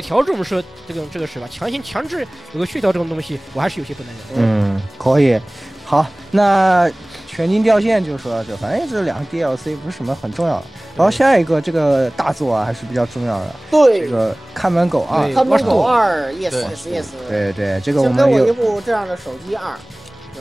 条这种事，这个这个是吧？强行强制有个血条这种东西，我还是有些不能忍。嗯，可以。好，那全金掉线就说到这，反正这两个 DLC 不是什么很重要的。然后下一个这个大作啊，还是比较重要的，对这个看门狗二。看门狗二，yes 对 yes yes，对对，这个我请给我一部这样的手机二，吧，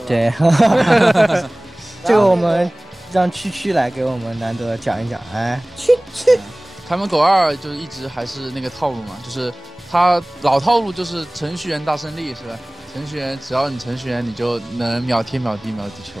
对，这个我们让区区来给我们难得讲一讲。哎，区区，看门狗二就是一直还是那个套路嘛，就是他老套路就是程序员大胜利是吧？程序员只要你程序员，你就能秒天秒地秒地球，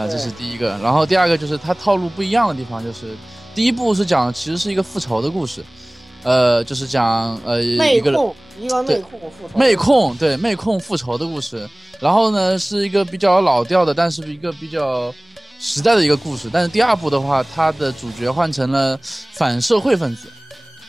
啊、这是第一个。然后第二个就是他套路不一样的地方，就是第一部是讲其实是一个复仇的故事，呃，就是讲呃一个人一个妹控复仇，妹控对妹控复仇的故事，然后呢是一个比较老调的，但是一个比较时代的一个故事。但是第二部的话，它的主角换成了反社会分子，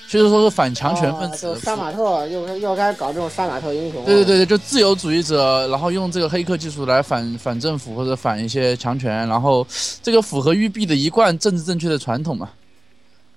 就是说是反强权分子。杀马特又又开始搞这种杀马特英雄。对对对对，就自由主义者，然后用这个黑客技术来反反政府或者反一些强权，然后这个符合育碧的一贯政治正确的传统嘛。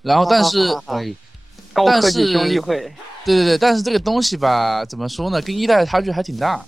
然后但是。好好好可以，高但是科技兄弟会，对对对，但是这个东西吧，怎么说呢，跟一代的差距还挺大，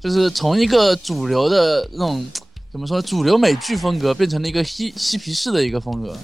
就是从一个主流的那种怎么说，主流美剧风格变成了一个嬉嬉皮士的一个风格，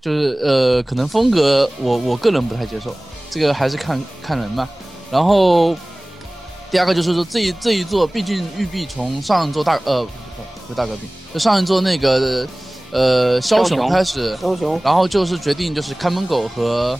就是呃，可能风格我我个人不太接受，这个还是看看人吧。然后第二个就是说这一这一座，毕竟育碧从上一座大呃不不是大革命，就上一座那个呃枭雄开始，枭雄。然后就是决定就是看门狗和，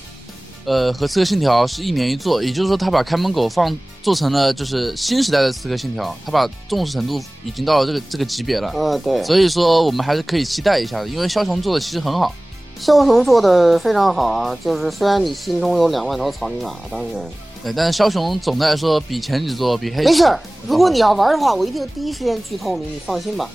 呃和刺客信条是一年一做，也就是说他把看门狗放做成了就是新时代的刺客信条，他把重视程度已经到了这个这个级别了，呃，对，所以说我们还是可以期待一下的，因为枭雄做的其实很好。枭雄做的非常好啊，就是虽然你心中有两万头草泥马，但是对，但是枭雄总的来说比前几座比黑没事儿。如果你要玩的话，我一定第一时间剧透你，你放心吧。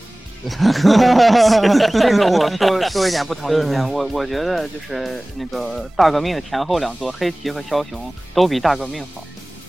这个我说 说一点不同意见，我我觉得就是那个大革命的前后两座黑旗和枭雄都比大革命好。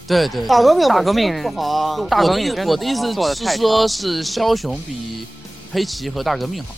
对对对大革命大革命不好啊，大我的意革命我的意思是说，是枭雄比黑旗和大革命好。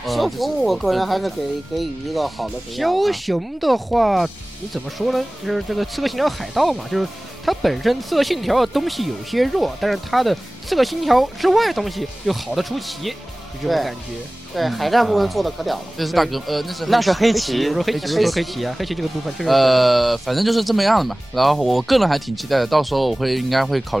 呃枭雄我个人还是给给予一个好的评价啊。枭雄的话，你怎么说呢？就是这个刺客信条海盗嘛，就是它本身刺客信条的东西有些弱，但是它的刺客信条之外的东西又好的出奇，就这种感觉。对海战部分做的可屌了。这是大哥呃那是那是黑棋，我说黑旗，黑旗有时候黑棋啊，黑棋这个部分确实。呃，反正就是这么样的嘛。然后我个人还挺期待的，到时候我会应该会考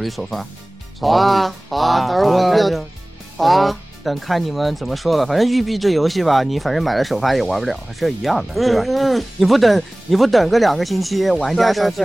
虑首发。好啊，好啊，到时候我们好啊。等看你们怎么说了。反正育碧这游戏吧，你反正买了首发也玩不了，这一样的，对吧嗯？嗯，你不等你不等个两个星期，玩家上去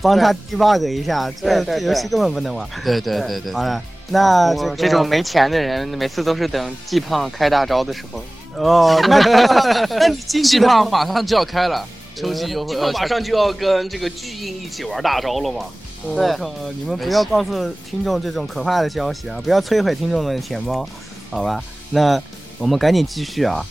帮他 debug 一下，这这游戏根本不能玩。对对对对好了，那这种没钱的人，每次都是等季胖开大招的时候。哦，那那你进季胖马上就要开了，秋季优惠 马上就要跟这个巨婴一起玩大招了嘛。对我靠！你们不要告诉听众这种可怕的消息啊！不要摧毁听众们的钱包，好吧？那我们赶紧继续啊！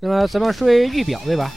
那么咱们说预表对吧？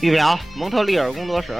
预表蒙特利尔工作室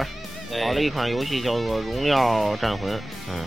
哎搞了一款游戏叫做《荣耀战魂》。嗯，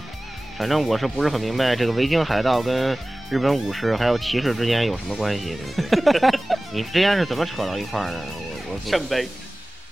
反正我是不是很明白这个维京海盗跟日本武士还有骑士之间有什么关系，对不对？你之间是怎么扯到一块儿的？我我圣杯，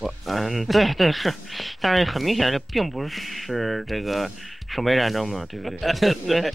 我嗯，对对是，但是很明显这并不是这个圣杯战争嘛，对不对？对，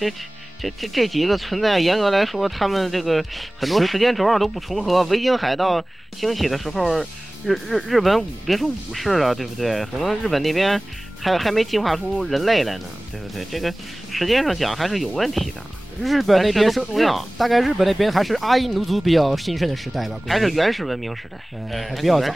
这这这这几个存在，严格来说，他们这个很多时间轴上都不重合。维京海盗兴起的时候，日日日本武别说武士了，对不对？可能日本那边还还没进化出人类来呢，对不对？这个时间上讲还是有问题的，日本那边但是重要大概日本那边还是阿伊奴族比较兴盛的时代吧，还是原始文明时代。嗯哎还比较早。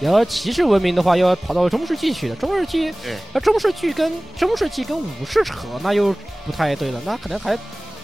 然后骑士文明的话，要跑到中世纪去的。中世纪对，那中世纪跟中世纪跟武士扯，那又不太对了。那可能还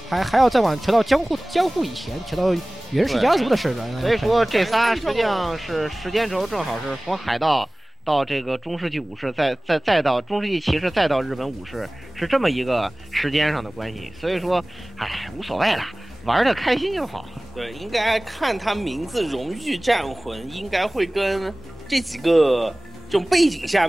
还还要再往扯到江户江户以前，扯到原始家族的事了。所以说这仨哎实际上是时间轴正好是从海盗到这个中世纪武士，再再再到中世纪骑士，再到日本武士，是这么一个时间上的关系。所以说，哎，无所谓了，玩的开心就好。对，应该看他名字“荣誉战魂”，应该会跟这几个这种背景下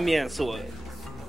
面所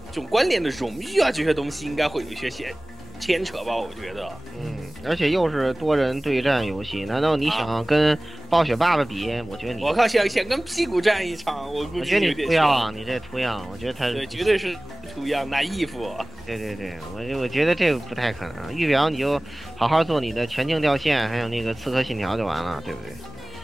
这种关联的荣誉啊这些东西，应该会有一些牵牵扯吧？我觉得。嗯，而且又是多人对战游戏，难道你想跟暴雪爸爸比？我觉得你，我靠，想想跟屁股战一场，我估计我觉得你有点图样啊，你这图样，我觉得他对，绝对是图样拿衣服。对对对，我就我觉得这个不太可能。预表你就好好做你的全境掉线，还有那个刺客信条就完了，对不对？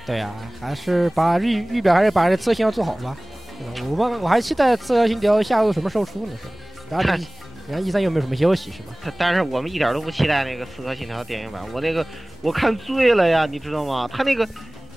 对呀、还是把预预表还是把这刺客信条做好吧。对吧我们我还期待刺客信条下路什么时候出呢？是吧？然后看这然后一三又没有什么消息是吧？他但是我们一点都不期待那个《刺客信条》电影版，我那个我看醉了呀，你知道吗？他那个，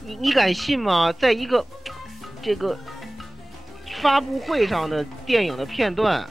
你你敢信吗？在一个这个发布会上的电影的片段，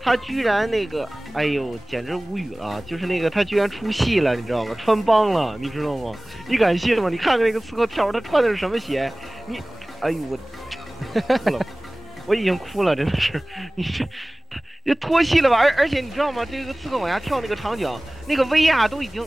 他居然那个，哎呦，简直无语了！就是那个他居然出戏了，你知道吗？穿帮了，你知道吗？你敢信吗？你看看那个刺客跳，他穿的是什么鞋？你，哎呦我，我已经哭了，真的是，你这 他这脱戏了吧？而而且你知道吗？这个刺客往下跳那个场景，那个威亚都已经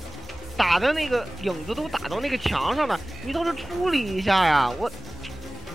打的那个影子都打到那个墙上了，你倒是处理一下呀！我。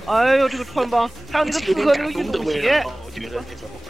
哎呦，这个穿帮，还有那个刺客那个运动鞋，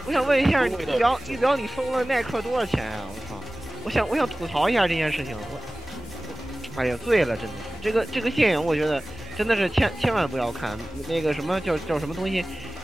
我想问一下，玉表玉表，你收了耐克多少钱啊？我操！我想我想吐槽一下这件事情。我，哎呀，醉了，真的是这个这个电影，我觉得真的是千千万不要看。那个什么叫叫什么东西？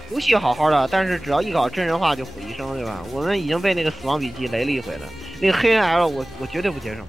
游戏好好的，但是只要一搞真人化就毁一生，对吧？我们已经被那个死亡笔记雷了一回了。那个黑 N L，我我绝对不接受。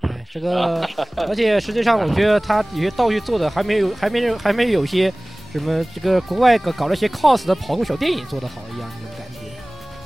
哎，这个，而且实际上，我觉得他有些道具做的还没有，还没有，还没有些什么这个国外搞搞了些 cos 的跑酷小电影做的好一样那种感觉。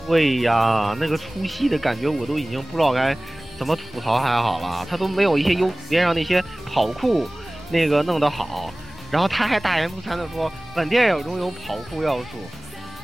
对呀，那个出戏的感觉我都已经不知道该怎么吐槽还好了，他都没有一些优边上那些跑酷那个弄得好，然后他还大言不惭的说本电影中有跑酷要素，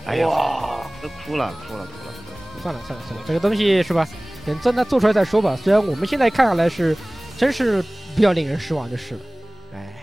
哎呀，都哭了，哭了，哭了，算了算了算了，这个东西是吧？等真的做出来再说吧。虽然我们现在看下来是，真是比较令人失望，就是了。哎，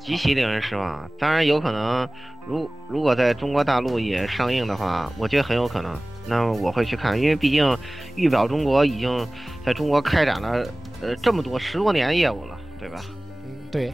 极其令人失望。当然有可能，如如果在中国大陆也上映的话，我觉得很有可能。那么我会去看，因为毕竟预表中国已经在中国开展了呃这么多十多年业务了，对吧？嗯，对。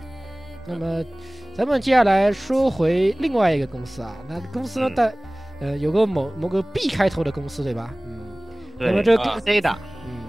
那么咱们接下来说回另外一个公司啊，那公司呢在呃有个某某个 B 开头的公司，对吧？嗯。那么这个 C 的，嗯，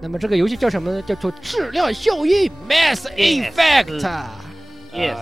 那么这个游戏叫什么呢？叫做质量效应 （Mass Effect），Yes，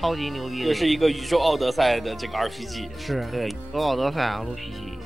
超级牛逼，这是一个宇宙奥德赛的这个 RPG，是。对宇宙奥德赛 RPG，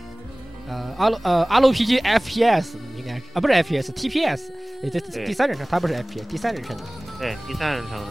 呃，阿呃 RPG FPS 应该是啊，不是 FPS，TPS，哎，这第三人称，它不是 FPS，第三人称的，对，第三人称的，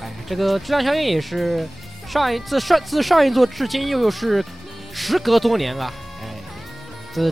哎，这个质量效应也是上一自上自上一座至今又又是时隔多年了。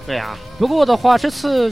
对啊，不过的话，这次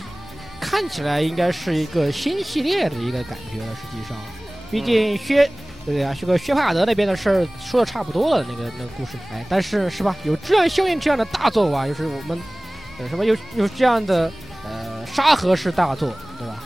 看起来应该是一个新系列的一个感觉了。实际上，毕竟薛，对啊，这个薛帕德那边的事儿说的差不多了，那个那个故事。哎，但是是吧？有质量效应这样的大作啊，就是我们，呃，什么有有这样的呃沙盒式大作，对吧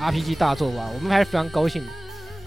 ？RPG 大作啊，我们还是非常高兴的。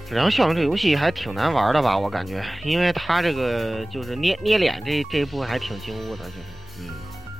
质量效应这游戏还挺难玩的吧？我感觉，因为它这个就是捏捏脸这这一部分还挺精污的，就是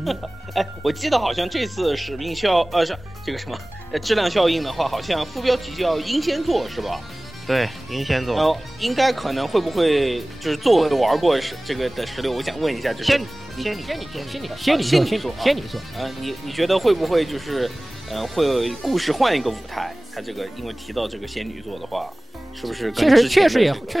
嗯。哎，我记得好像这次使命效呃是这个什么呃质量效应的话，好像副标题叫英仙座是吧？对，英仙座。哦，应该可能会不会就是作为玩过是这个的石榴，我想问一下，就是仙女仙女仙女仙女仙女仙女座仙女座。呃，你你觉得会不会就是嗯会有故事换一个舞台？他这个因为提到这个仙女座的话，是不是？确实确实也确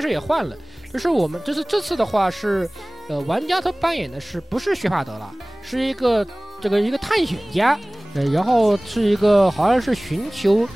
实也换了，就是我们就是这次的话是。呃，玩家他扮演的是不是薛帕德了？是一个这个一个探险家，呃，然后是一个好像是寻求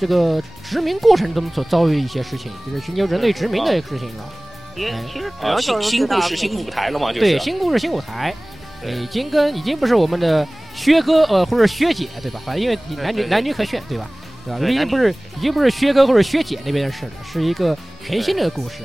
这个殖民过程中所遭遇一些事情，就是寻求人类殖民的事情了。也其实新新故事新舞台了嘛，就是对新故事新舞台，已经跟已经不是我们的薛哥呃或者薛姐对吧？反正因为男女男女可选对吧？对吧？已经不是已经不是薛哥或者薛姐那边的事了，是一个全新的故事。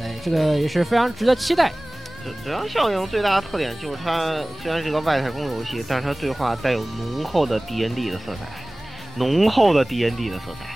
哎，这个也是非常值得期待。质质量效应最大的特点就是它虽然是个外太空游戏，但是它对话带有浓厚的 D N D 的色彩，浓厚的 D N D 的色彩。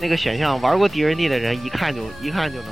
那个选项玩过 D N D 的人一看就一看就能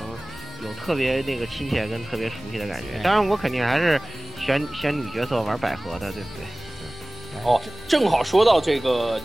有特别那个亲切跟特别熟悉的感觉。当然我肯定还是选选女角色玩百合的，对不对？哦，正好说到这个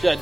这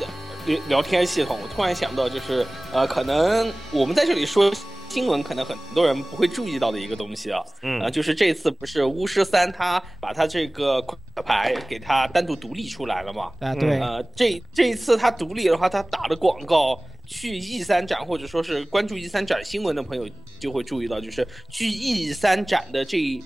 聊聊天系统，我突然想到就是呃，可能我们在这里说。新闻可能很多人不会注意到的一个东西啊，嗯，就是这次不是巫师三他把他这个牌给他单独独立出来了嘛？啊，对，呃，这这一次他独立的话，他打的广告，去 E 三展或者说是关注 E 三展新闻的朋友就会注意到，就是去 E 三展的这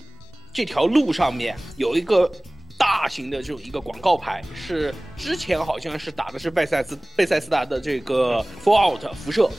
这条路上面有一个大型的这种一个广告牌，是之前好像是打的是贝塞斯贝塞斯达的这个 Fallout 辐射。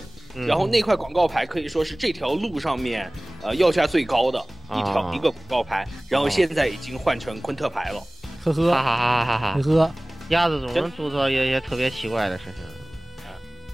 然后那块广告牌可以说是这条路上面，呃，要价最高的一条一个广告牌。然后现在已经换成昆特牌了，呵呵，哈哈哈哈哈呵呵，鸭子总能做到一些特别奇怪的事情。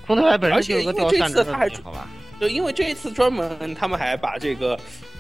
昆特牌本身就有个掉散值的，好吧？就因为这一次专门他们还把这个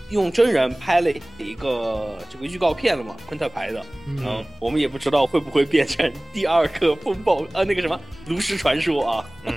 用真人拍了一个这个预告片了嘛，昆特牌的，嗯嗯，我们也不知道会不会变成第二个风暴呃那个什么炉石传说啊，嗯，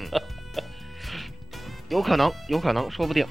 有可能，有可能，说不定。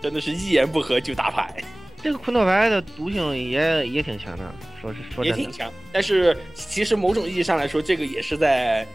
真的是一言不合就打牌，这个昆特牌的毒性也也挺强的，说是说，也挺强。但是其实某种意义上来说，这个也是在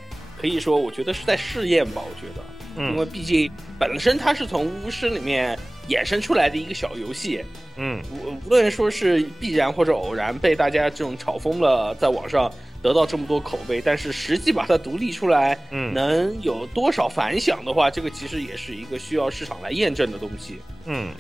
可以说，我觉得是在试验吧，我觉得，嗯。因为嗯毕竟本身它是从巫师里面衍生出来的一个小游戏，嗯。无无论说是必然或者偶然被大家这种炒疯了，在网上得到这么多口碑，但是实际把它独立出来，嗯。能有多少反响的话，这个其实也是一个需要市场来验证的东西。嗯。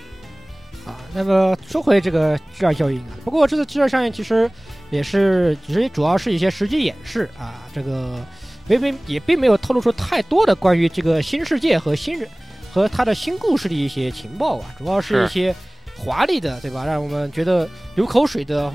啊，那么说回这个质量效应啊，不过这次质量效应其实也是，其实主要是一些实际演示啊，这个并并也并没有透露出太多的关于这个新世界和新人和他的新故事的一些情报啊，主要是一些华丽的，对吧？让我们觉得流口水的，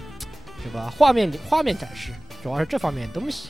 对吧？画面画面展示，主要是这方面的东西。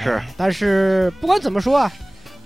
是哎但是不管怎么说啊，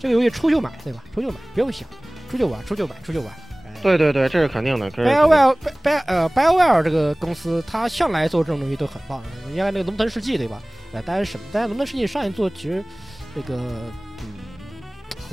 这个游戏出就买，对吧？出就买，不用想，出就玩，出就买，出就玩。哎对对对，这是肯定的。这是肯定的 BioWare Bio 呃 BioWare 这个公司，它向来做这种东西都很棒。原来那个《龙腾世纪》对吧？呃，当然什么？当然《龙腾世纪》上一座其实这个，嗯，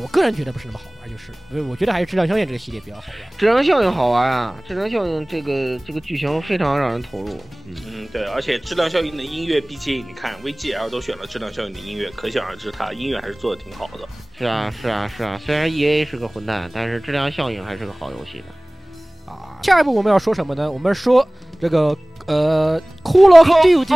我个人觉得不是那么好玩，就是，因为我觉得还是《质量效应》这个系列比较好玩。质量效应好玩啊！质量效应这个这个剧情非常让人投入。嗯，嗯，对，而且质量效应的音乐，毕竟你看 VGL 都选了质量效应的音乐，可想而知，它音乐还是做的挺好的。是啊是啊是啊，虽然 E A 是个混蛋，但是质量效应还是个好游戏的。啊，下一步我们要说什么呢？我们说这个呃《Call of Duty》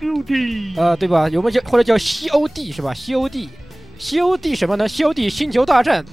Duty 呃，对吧？有没有叫或者叫 COD 是吧？COD，COD 什么呢？COD 星球大战，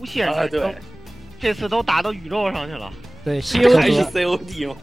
无限啊，对，，这次都打到宇宙上去了，对 还是 COD，COD 吗？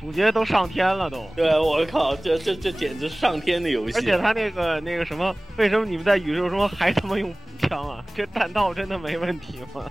主角都上天了都。对，我靠，这这这简直上天的游戏。而且他那个那个什么，为什么你们在宇宙中还他妈用步枪啊？这弹道真的没问题吗？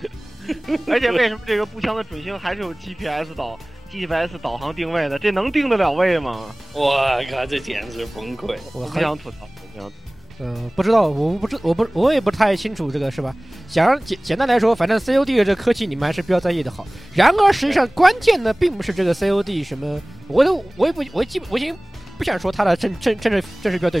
而且为什么这个步枪的准星还是有 GPS 导 GPS 导航定位的？这能定得了位吗？我靠，这简直崩溃！我我不想吐槽，我不想吐槽。呃，不知道，我不知，我不，我也不太清楚这个是吧？想让简简单来说，反正 COD 的这个科技你们还是不要在意的好。然而实际上关键呢，并不是这个 COD 什么，我都我也不，我基本我已经不想说它的正正正式正式标准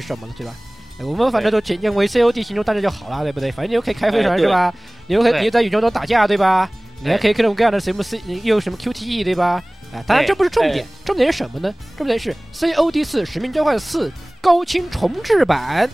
是什么了，对吧？哎我们反正都简认为 COD 星球大家就好了，对不对？反正你又可以开飞船哎是吧？你又可以对你在宇宙中打架对吧？你还可以各种各样的什么 C，你又有什么 QTE 对吧？啊，当然这不是重点，重点是什么呢？重点是 COD 四使命召唤四高清重置版。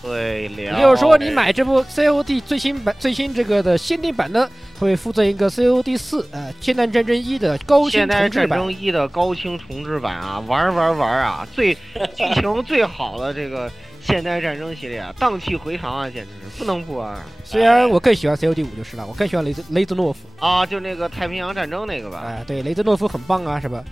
对了，也就是说，你买这部 COD 最新版、最新这个的限定版呢，会附赠一个 COD 四呃《现代战争一》的高清现代重置版。战争一的高清重置版啊，玩玩玩啊，最剧情最好的这个现代战争系列啊，荡气回肠啊，简直是不能不玩虽然我更喜欢 COD 五就是了，我更喜欢雷兹雷兹诺夫。啊！就那个太平洋战争那个吧，哎、对，雷兹诺夫很棒啊，是吧？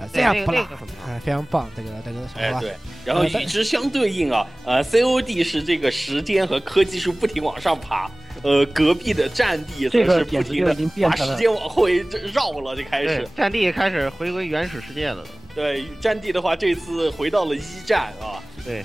啊、这对那个样不啦，那个很棒。哎、非常棒，这个这个好吧？哎对，然后与之相对应啊，呃，COD 是这个时间和科技树不停往上爬，呃，隔壁的战地这个则是不停的把时间往后这绕了，就开始。，战地开始回归原始世界了。对，战地的话，这次回到了一战啊。对。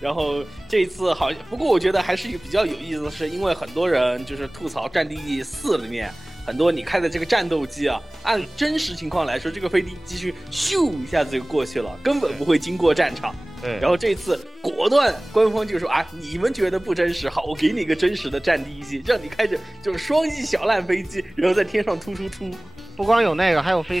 然后这一次好像，不过我觉得还是比较有意思的是，因为很多人就是吐槽《战地四》里面很多你开的这个战斗机啊，按真实情况来说，这个飞机继续咻一下子就过去了，根本不会经过战场。对，然后这次果断，官方就说啊，你们觉得不真实，好，我给你一个真实的战地机，让你开着就是双翼小烂飞机，然后在天上突突突。不光有那个，还有飞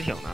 艇呢。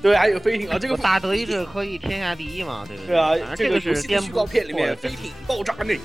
对，还有飞艇啊，这个大德意志可以天下第一嘛，对不对啊这，个是颠覆戏的预告片里面飞艇爆炸那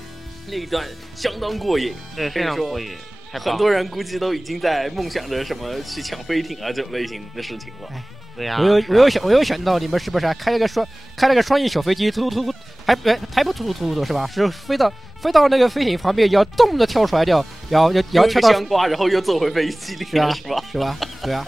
那一段相当过瘾，对非常过瘾，很多人估计都已经在梦想着什么去抢飞艇啊这种类型的事情了。对呀。我有是啊我有想我有想到你们是不是还开了个双开了个双翼小飞机，突突突突，还哎还不突突突突是吧？是飞到飞到那个飞艇旁边，要动的跳出来掉，要要要跳到个香瓜，然后又坐回飞机里面，是吧？是吧？对啊，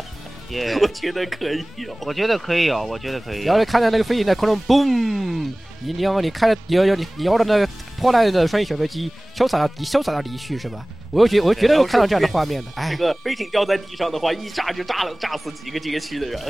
也我觉得可以哦。我觉得可以有，我觉得可以有。然后你看到那个飞艇在空中嘣，你你要么你开的你要要你你要的那个破烂的双翼小飞机潇洒的离潇洒的离去是吧？我又觉我绝对会看到这样的画面的，哎这，个飞艇掉在地上的话，一炸就炸了，炸死几个街区的人。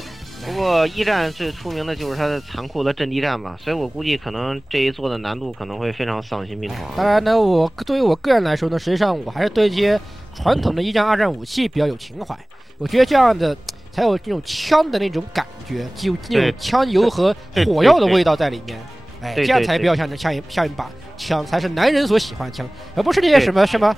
不过一战最出名的就是它的残酷的阵地战吧，所以我估计可能这一座的难度可能会非常丧心病狂。当然呢，我对于我个人来说呢，实际上我还是对一些传统的一战、二战武器比较有情怀。我觉得这样的才有这种枪的那种感觉，就那种枪油和火药的味道在里面。哎，这样才比较像像一像一把枪，才是男人所喜欢的枪，而不是那些什么什么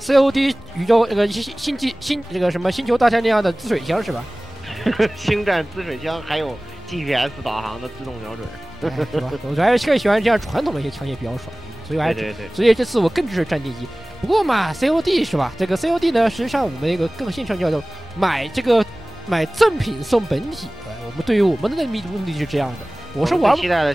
COD 宇宙那个星星际星这个什么星球大战那样的滋水枪是吧？星战滋水枪还有 GPS 导航的自动瞄准，是吧？我还是更喜欢这样传统的一些枪械比较爽，所以我还对对，所以这次我更支持战地一。不过嘛，COD 是吧？这个 COD 呢，实际上我们一个更新上叫做买这个买赠品送本体。我们对于我们的目的目的是这样的。我是玩期待的，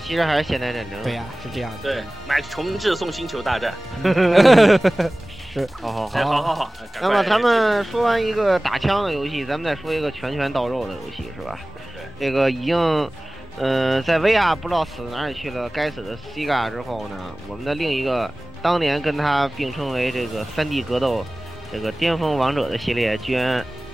其实还是现代战争。对呀，是这样的。对，买重置送星球大战。是，好好好，好好好。那么咱们说完一个打枪的游戏，咱们再说一个拳拳到肉的游戏，是吧？对。这个已经，嗯，在 VR 不知道死哪里去了，该死的 Sega 之后呢，我们的另一个当年跟他并称为这个三 D 格斗这个巅峰王者的系列，居然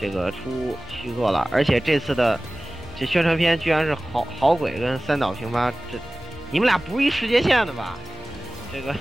这个出续作了，而且这次的。这宣传片居然是好好鬼跟三岛平八，这你们俩不是一世界线的吧？这个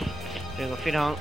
这个非常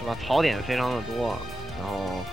是吧？槽点非常的多，然后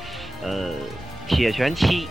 呃，铁拳七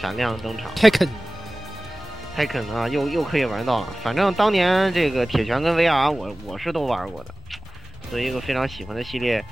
闪亮登场，Tekken，Tekken 啊，又又可以玩到了。反正当年这个铁拳跟 VR 我我是都玩过的，作为一个非常喜欢的系列，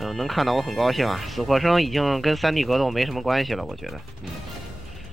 嗯，能看到我很高兴啊。死或生已经跟三 D 格斗没什么关系了，我觉得，嗯。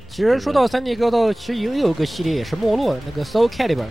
其实说到三 D 格斗，其实也有个系列也是没落的，那个 Soul Calibur，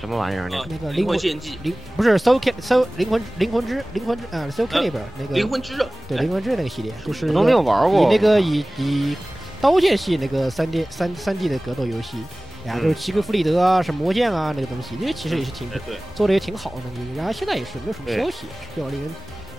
什么玩意儿？那那个灵魂献祭，灵不是 Soul Cal Soul 灵魂灵魂之灵魂之啊 Soul Calibur 那个灵魂之刃，对灵魂之刃那个系列，就是我都没有玩过。以那个以以刀剑系那个三 D 三三 D 的格斗游戏，呀，就是齐格弗里德啊，什么魔剑啊那个东西，那个其实也是挺做的也挺好的，然后现在也是没有什么消息，比较令人。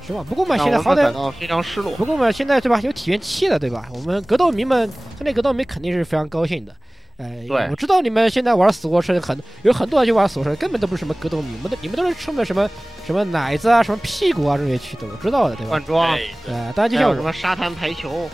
是吧？不过嘛，现在好歹非常失落。不过嘛，现在对吧？有体验器了，对吧？我们格斗迷们，他那格斗迷肯定是非常高兴的。哎，对，我知道你们现在玩死活是很有很多人就玩死活根本都不是什么格斗迷，们的你们都是冲着什么什么奶子啊、什么屁股啊这些去的，我知道的，对吧？换装，对，当然就像什么沙滩排球，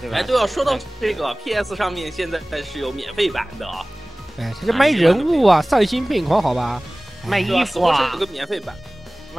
对吧？哎，对啊，说到这个 PS 上面现在是有免费版的啊。哎，他就卖人物啊，丧心病狂，好吧？卖衣服啊，有个免费版。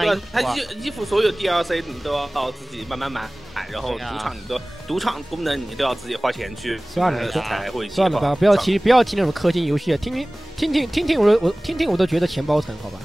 对，他衣衣服所有 DLC 你都要到自己慢慢买，然后赌场你都赌场功能你都要自己花钱去。算了，才会算了吧，不要提不要提那种氪金游戏，听听听听听听我我听听我都觉得钱包疼，好吧？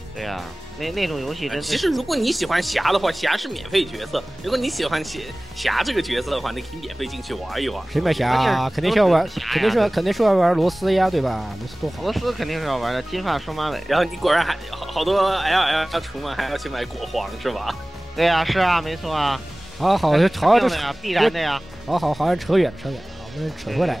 对呀。那那种游戏真，其实如果你喜欢侠的话，侠是免费角色。如果你喜欢侠侠这个角色的话，你可以免费进去玩一玩。谁买侠？肯定是要玩，肯定是肯定是要玩罗斯呀，对吧？罗斯多好。罗斯肯定是要玩的，金发双马尾。然后你果然还好好多 L L 要出门，还要去买果皇是吧？对呀，是啊，没错啊。好好就好的呀，必然的呀。好好好像扯远了，扯远了，我们扯回来。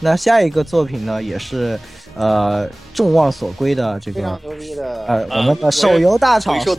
那下一个作品呢，也是。呃，众望所归的这个牛逼的呃，我们的手游大厂，手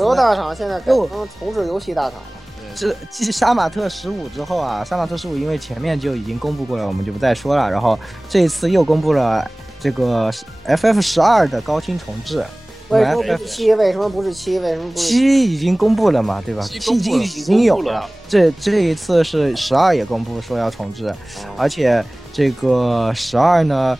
游大厂现在又重置游戏大厂了。这继杀马特十五之后啊，杀马特十五因为前面就已经公布过了，我们就不再说了。然后这一次又公布了这个 FF 十二的高清重置。为什么不是七？为什么不是七？为什么不是七？已经公布了嘛，对吧？七已经已经有了。这这一次是十二也公布说要重置，而且。这个十二呢，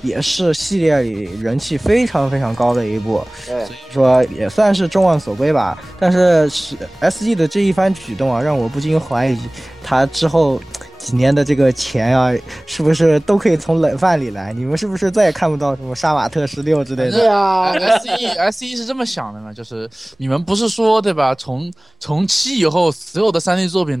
也是系列里人气非常非常高的一部，所以说也算是众望所归吧。但是是 S E 的这一番举动啊，让我不禁怀疑，他之后几年的这个钱啊，是不是都可以从冷饭里来？你们是不是再也看不到什么杀马特十六之类的？对啊，S E S E 是这么想的嘛？就是你们不是说对吧？从从七以后，所有的三 D 作品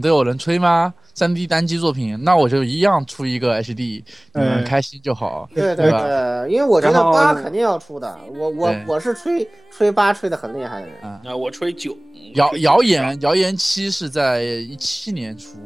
都有人吹吗？三 D 单机作品，那我就一样出一个 HD，你们开心就好。对对对，因为我觉得八肯定要出的，我我我是吹吹八吹的很厉害的人啊，我吹九。谣谣言谣言七是在一七年出，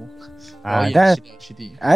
啊，但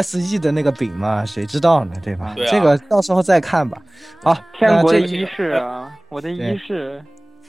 SE 的那个饼嘛，谁知道呢，对吧？这个到时候再看吧。好，天国的仪式啊，我的仪式。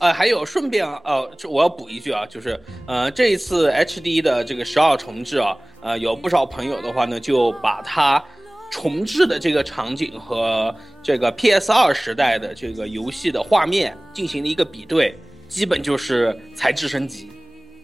呃，还有顺便啊呃，我要补一句啊，就是呃，这一次 HD 的这个十二重置啊，呃，有不少朋友的话呢，就把它重置的这个场景和这个 PS 二时代的这个游戏的画面进行了一个比对，基本就是材质升级，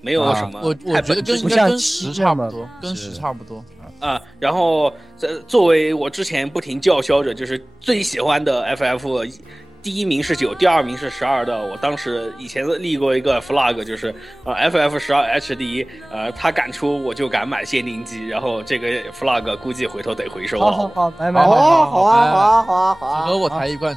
没有什么我我太觉得跟不像跟七十差不多，跟是十差不多。啊。然后这作为我之前不停叫嚣着，就是最喜欢的 FF。第一名是九，第二名是十二的。我当时以前立过一个 flag，就是呃 FF 十二 HD，呃他敢出我就敢买限定机，然后这个 flag 估计回头得回收了。好好好，买买好好啊好啊好啊好啊，符合我台一贯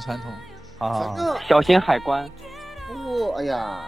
传统。好好好，反正小心海关。不，哎呀，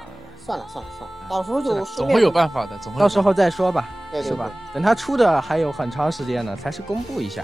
算了算了算了，到时候就总会有办法的，总会有到时候再说吧，对对是吧？等它出的还有很长时间呢，才是公布一下，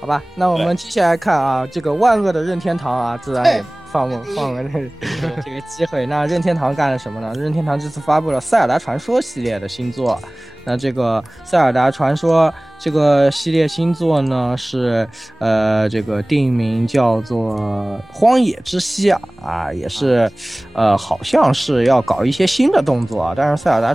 好吧？那我们接下来看啊，这个万恶的任天堂啊，自然也放个哎 放个这个 这个机会。那任天堂干了什么呢？任天堂这次发布了《塞尔达传说》系列的新作。那这个《塞尔达传说》这个系列新作呢，是呃这个定名叫做《荒野之息》啊啊，也是呃好像是要搞一些新的动作啊。但是《塞尔达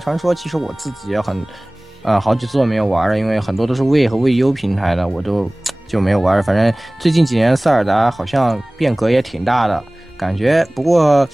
传说》其实我自己也很呃好几座没有玩了，因为很多都是 w 和 v U 平台的，我都就没有玩。反正最近几年塞尔达好像变革也挺大的感觉，不过。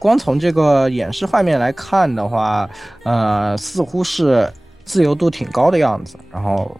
光从这个演示画面来看的话，呃，似乎是自由度挺高的样子，然后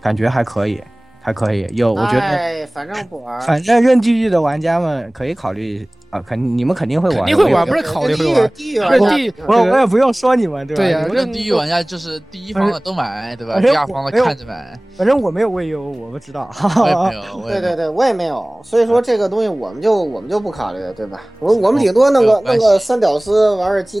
感觉还可以，还可以。有，我觉得，哎，反正不玩，反正任地狱的玩家们可以考虑啊，肯你们肯定会玩，肯定会玩，不是考虑地会玩。地狱任地我我也不用说你们，对吧？对呀你们任地狱玩家就是第一方的都买，对吧？第二方的看着买。反正我没有未优，我不知道。我也没有，没有。对对对，我也没有，所以说这个东西我们就我们就不考虑了，对吧？我我们顶多弄个弄个三屌丝，玩玩激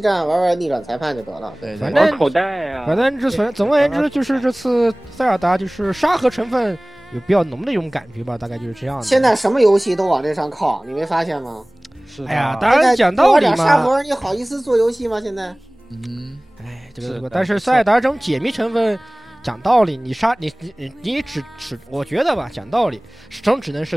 战，玩玩逆转裁判就得了。对对反正口袋呀、反正这总总而言之，就是这次塞尔达就是沙盒成分有比较浓的一种感觉吧，大概就是这样的。现在什么游戏都往这上靠，你没发现吗？是哎呀，当然讲道理多点沙嘛。盒，你好意思做游戏吗？现在嗯，哎，这个这个，但是塞尔达这种解密成分，讲道理，你杀你你你你只只，我觉得吧，讲道理，始终只能是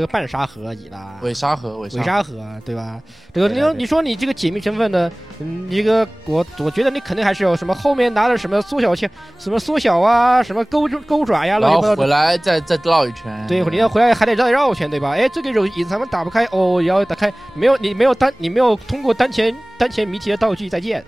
个半沙盒而已啦。伪沙盒，伪伪沙盒，对吧？这个你你说你这个解密成分的，嗯，一个我我觉得你肯定还是有什么后面拿着什么缩小器，什么缩小啊，什么钩钩爪呀，然。后回来再再绕一圈。对，你要回来还得绕绕一圈，对吧？哎，这个有隐藏门打不开，哦，也要打开，没有你没有单你没有通过当前当前谜题的道具，再见。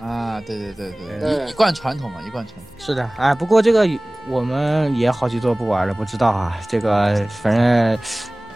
啊，对对对对，一一贯传统嘛，一贯传统。是的，哎，不过这个我们也好几座不玩了，不知道啊。这个反正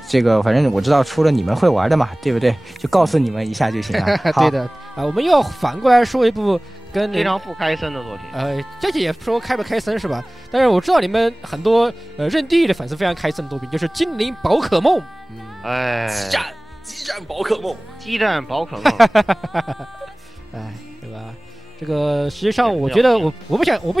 这个反正我知道，除了你们会玩的嘛，对不对？就告诉你们一下就行了。对的啊，我们又要反过来说一部跟非常不开森的作品。呃，这也说开不开森是吧？但是我知道你们很多呃认地狱的粉丝非常开森的作品，就是《精灵宝可梦》。嗯，哎，激战，激战宝可梦，激战宝可梦，哎，对吧？这个实际上，我觉得我我不想我不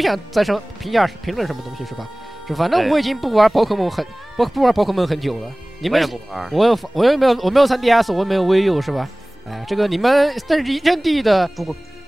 想再说评价评论什么东西是吧？就反正我已经不玩宝可梦很不不玩宝可梦很久了。你我也们不玩。我有我又没有我没有 3DS，我也没有 VU 是吧？哎，这个你们但是任地的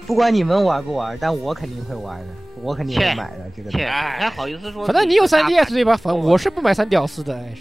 不管你们玩不玩，但我肯定会玩的，我肯定会买的这个。你还好意思说？反正你有 3DS 对吧？反正我是不买三屌丝的。哎，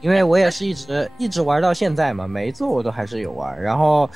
因为我也是一直一直玩到现在嘛，每一座我都还是有玩。然后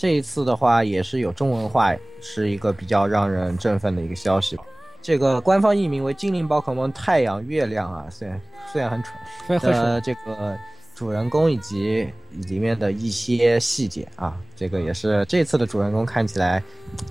这一次的话也是有中文化，是一个比较让人振奋的一个消息。这个官方译名为《精灵宝可梦太阳月亮》啊，虽然虽然很蠢。呃，这个主人公以及里面的一些细节啊，这个也是这次的主人公看起来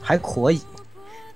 还可以，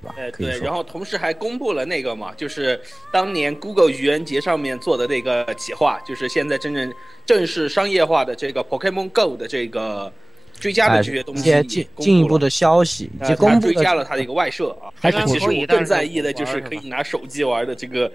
对吧呃，？对，然后同时还公布了那个嘛，就是当年 Google 愚人节上面做的那个企划，就是现在真正正式商业化的这个 Pokemon Go 的这个追加的哎这些东西一些进进一步的消息以公布追加了它的一个外设啊。还是其实我更在意的就是可以拿手机玩的这个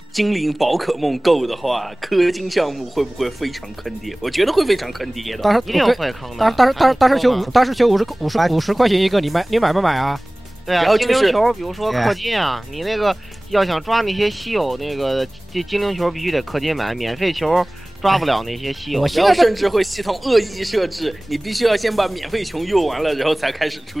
精灵宝可梦 Go 的话，氪金项目会不会非常坑爹？我觉得会非常坑爹的。当时一定会坑的。当当时当时当时球还不错嘛五当时球五十五十八五十块钱一个，你买你买不买啊？对啊，精灵球，比如说哎氪金啊，你那个要想抓那些稀有那个这精灵球，必须得氪金买，免费球抓不了那些稀有我。现然后在甚至会系统恶意设置，你必须要先把免费穷用完了，然后才开始出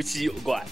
稀有怪。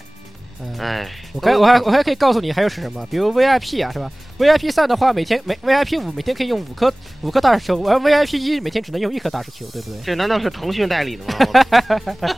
嗯，哎，我还我还我还可以告诉你还有是什么，比如 VIP 啊，是吧？VIP 三的话，每天每 VIP 五每天可以用五颗五颗大石球，而 VIP 一每天只能用一颗大石球，对不对？这难道是腾讯代理的吗？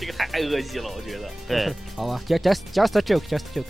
这个太恶意了，我觉得。对，好吧，just just just a joke，just a joke。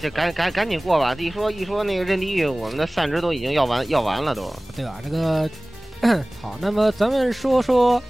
这赶赶赶紧过吧！一说一说那个任地狱，我们的散值都已经要完要完了都。对吧？这个 好，那么咱们说说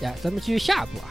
呀，咱们继续下一步啊。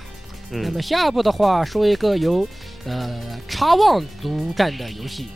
那嗯么下一步的话，说一个由呃插望独占的游戏。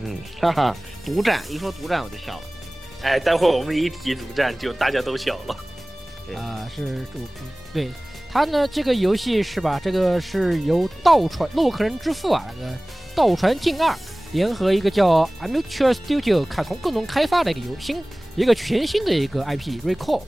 嗯，哈哈，独占一说独占我就笑了。哎，待会儿我们一提独占，就大家都笑了。啊、是主对它呢这个游戏是吧？这个是由道传洛克人之父啊，那个道传进二联合一个叫 Amateur Studio 卡通共同开发的一个游新一个全新的一个 IP Recall。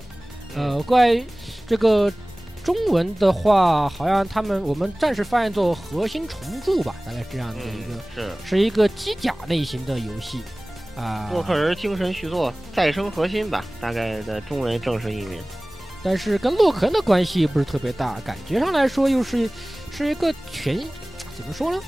呃，关于这个中文的话，好像他们我们暂时翻译做核心重铸吧，大概这样的一个，是是一个机甲类型的游戏啊。洛克人精神续作再生核心吧，大概的中文正式译名。但是跟洛克人的关系不是特别大，感觉上来说又是是一个全怎么说呢？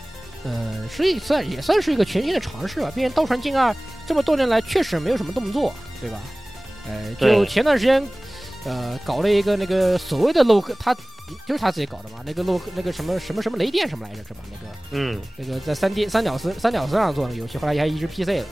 呃，是一算也算是一个全新的尝试吧。毕竟《刀船镜二》这么多年来确实没有什么动作，对吧？呃，就前段时间，呃，搞了一个那个所谓的洛克，他就是他自己搞的嘛，那个洛克那个什么什么什么雷电什么来着是吧？那个嗯，那个在三 D 三角丝三角丝上做的游戏，后来也还移植 PC 了。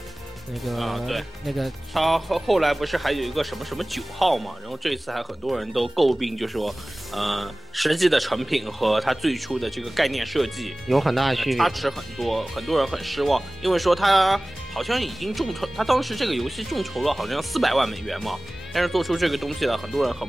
那个、啊对那个他后后来不是还有一个什么什么九号嘛？然后这次还很多人都诟病，就说，呃，实际的成品和他最初的这个概念设计有很大的区别差。池很多，很多人很失望，因为说他好像已经众筹，他当时这个游戏众筹了好像四百万美元嘛，但是做出这个东西了，很多人很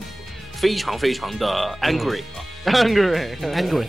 非常非常的 angry 啊。Angry Angry。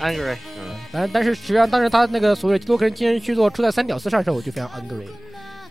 Angry，嗯，但但是实际上当时他那个所谓的洛克人精神续作出在三屌丝上的时候，我就非常 angry，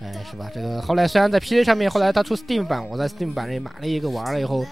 哎，是吧？这个后来虽然在 PC 上面，后来他出 Steam 版，我在 Steam 版里买了一个玩了以后，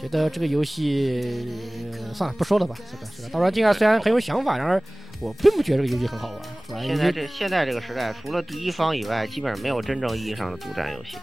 觉得这个游戏、呃算了不说了吧，是吧？是吧？刀传镜二虽然很有想法，然而我并不觉得这个游戏很好玩，反正现在这现在这个时代，除了第一方以外，基本上没有真正意义上的独占游戏。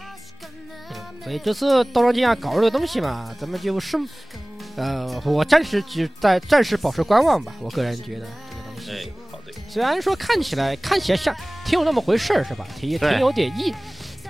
嗯所以这次刀传镜二搞这个东西嘛，咱们就是，呃，我暂时只在暂时保持观望吧，我个人觉得这个东西。虽然说看起来看起来像挺有那么回事儿，是吧？挺挺有点意，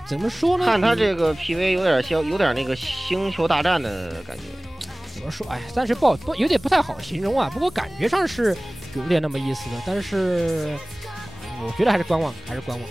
怎么说呢？看他嗯这个 PV 有点像，有点那个星球大战的感觉。怎么说？哎，暂时不好不有点不太好形容啊。不过感觉上是有点那么意思的，但是我觉得还是观望，还是观望。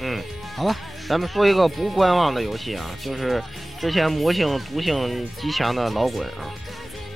嗯，好吧，咱们说一个不观望的游戏啊，就是之前魔性毒性极强的老滚啊，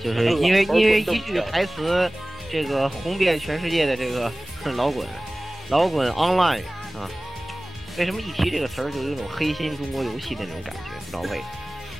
就是因为因为一句台词，这个红遍全世界的这个老滚，老滚 Online 啊，为什么一提这个词儿就有一种黑心中国游戏的那种感觉？不知道为什么。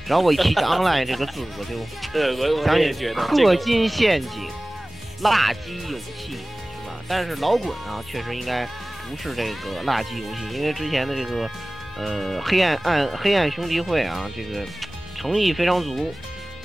只要我一提起 Online 这个字，我就对我我想起也觉得氪金陷阱、垃圾游戏是吧？但是老滚啊，确实应该不是这个垃圾游戏，因为之前的这个呃黑暗暗黑暗兄弟会啊，这个诚意非常足，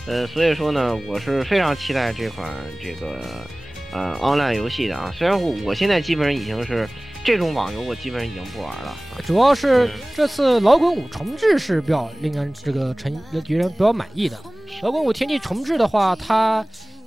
呃，所以说呢，我是非常期待这款这个呃 online 游戏的啊。虽然我我现在基本上已经是这种网游，我基本上已经不玩了啊。主要是嗯这次老滚五重置是比较令人这个成觉人比较满意的。老滚五天际重置的话，它。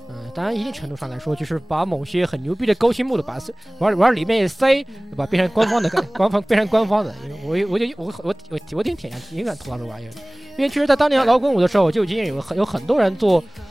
嗯，当然，一定程度上来说，就是把某些很牛逼的高清幕的把塞往往里面一塞，对吧？变成官方的，官方变成官方的。因为我我就我我我我挺舔下去，挺敢吐槽这玩意儿。因为其实，在当年老滚五的时候，就已经有很有很多人做，呃，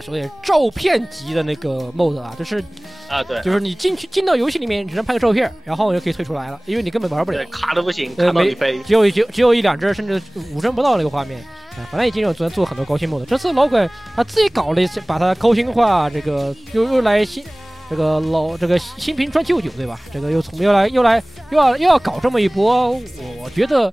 所谓照片级的那个 mode 啊，就是啊，对就是你进去进到游戏里面，只能拍个照片，然后就可以退出来了，因为你根本玩不了对，。卡的不行，卡到你飞。只有只有只有一两帧，甚至五帧不到那个画面，啊，本来已经有做做很多高清 mode。这次老鬼他自己搞了一些，把它高清化，这个又又来新这个老这个新瓶装旧酒，对吧？这个又从又来又来又要又要搞这么一波，我我觉得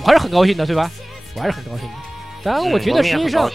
我还是很高兴的，对吧？我还是很高兴的。当然，我觉得实际上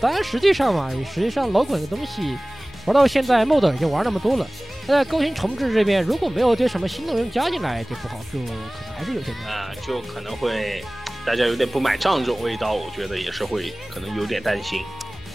当然，实际上嘛，实际上老滚的东西玩到现在，MOD 已经玩那么多了。那在高清重置这边，如果没有些什么新内容加进来，就不好，就可能还是有些难。啊，就可能会大家有点不买账这种味道，我觉得也是会可能有点担心。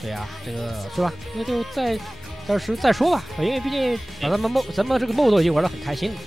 对呀、这个是吧？那就再到时再说吧，因为毕竟把咱们 MOD 咱们这个 MOD 已经玩得很开心了。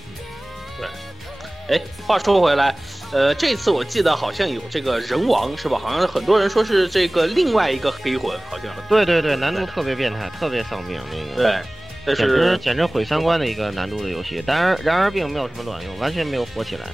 哎，话说回来，呃，这次我记得好像有这个人王是吧？好像很多人说是这个另外一个黑魂，好像对对对，难度特别变态，特别丧命那个。对，但简直是简直毁三观的一个难度的游戏，当然然而并没有什么卵用，完全没有火起来。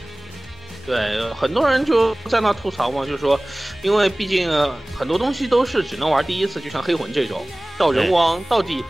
对很多人就在那吐槽嘛，就说，因为毕竟呃很多东西都是只能玩第一次，就像黑魂这种，到人王到底。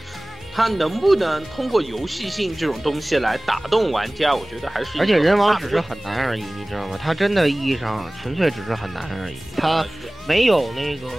它能不能通过游戏性这种东西来打动玩家？我觉得还是而且人王只是很难而已，你知道吗？它真的意义上纯粹只是很难而已，它呃没有那个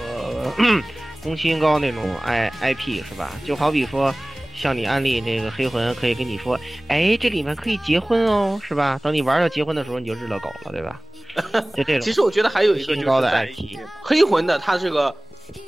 宫崎英高那种 I IP 是吧？就好比说向你安利那个黑魂，可以跟你说，哎，这里面可以结婚哦，是吧？等你玩到结婚的时候，你就日了狗了，对吧？就这种。其实我觉得还有一个就是高的在 IP 黑魂的它这个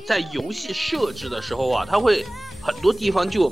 在游戏设置的时候啊，它会很多地方就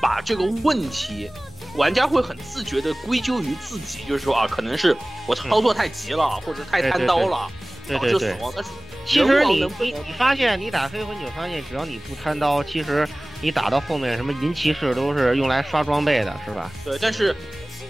把这个问题。玩家会很自觉的归咎于自己，就是说啊，可能是我操作太急了，或者太贪刀了，导致死亡。但是其实你你你发现你打黑魂，你就发现只要你不贪刀，其实你打到后面什么银骑士都是用来刷装备的，是吧？对，但是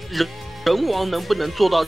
人人王能不能做到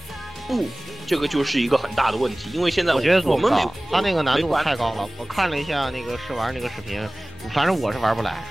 不，这个就是一个很大的问题。因为现在我觉得我们没他那个难度太高了。我看了一下那个试玩那个视频，反正我是玩不来。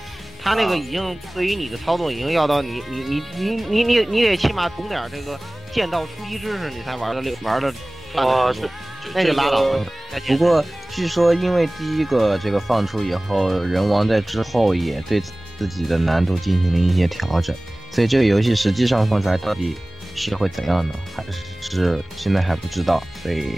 他那个已经对于你的操作已经要到你你你你你你你得起码懂点这个剑道初级知识，你才玩的溜玩的。啊，是那就拉倒了。不过据说因为第一个这个放出以后，人王在之后也对自己的难度进行了一些调整，所以这个游戏实际上放出来到底是会怎样呢？还是是现在还不知道，所以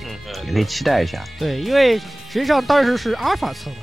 也可以期待一下。对，因为实际上当时是阿尔法测嘛，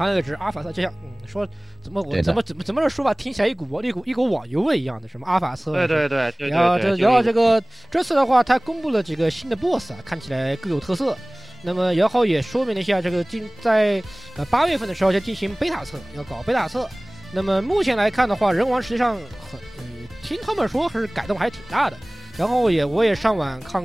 他那个只是阿法测，就像嗯说。怎么我怎么怎么怎么这说法听起来一股一股一股网游味一样的？什么阿法测？对对对。然后这然后这个这次的话，他公布了几个新的 BOSS 啊，看起来各有特色。那么然后也说明了一下，这个进在呃八月份的时候就进行贝塔测，要搞贝塔测。那么目前来看的话，人王实际上很嗯，听他们说还是改动还挺大的。然后也我也上网看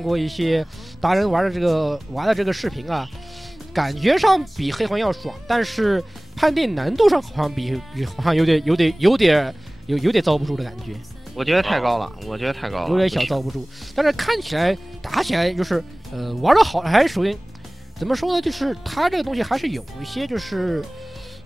过一些达人玩的这个玩的这个视频啊。感觉上比黑魂要爽，但是判定难度上好像比比好像有点有点有点有有点遭不住的感觉。我觉得太高了，我觉得太高了，有点小遭不住。但是看起来打起来就是呃玩的好，还是属于怎么说呢？就是它这个东西还是有一些就是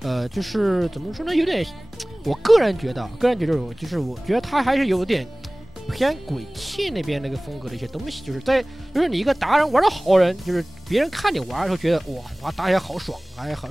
呃就是怎么说呢？有点，我个人觉得，个人觉得就是我觉得它还是有点。偏鬼泣那边那个风格的一些东西，就是在就是你一个达人玩的好人，就是别人看你玩的时候觉得哇哇打起来好爽，哎好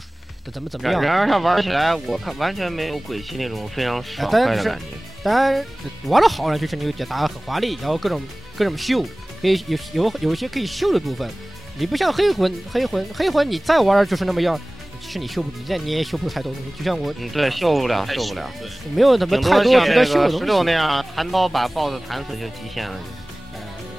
怎么怎么样。然而他玩起来，我看完全没有鬼泣那种非常爽快的感觉。当然玩的好人就是你打的很华丽，然后各种各种秀，可以有有有一些可以秀的部分。你不像黑魂黑魂黑魂，你再玩就是那么样。是你修不，你再你也修不太多东西，就像我，嗯，对，修不了，修不了，没有怎么太多值得修的东西。十六那样弹刀把 BOSS 弹死就极限了，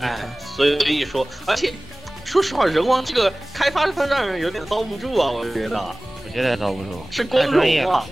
就，哎，所以说，而且说实话，人王这个开发它让人有点遭不住啊，我觉得，我觉得也遭不住，是光荣啊，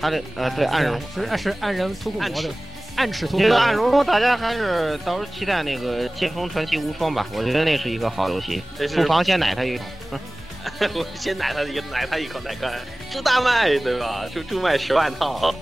他的呃，对，暗荣是是暗人突破魔的，暗尺突破。这个暗荣，大家还是到时候期待那个《剑锋传奇无双》吧，我觉得那是一个好游戏，不妨先奶他一口。我先奶他一奶他一口再看，朱大卖对吧？就就卖十万套。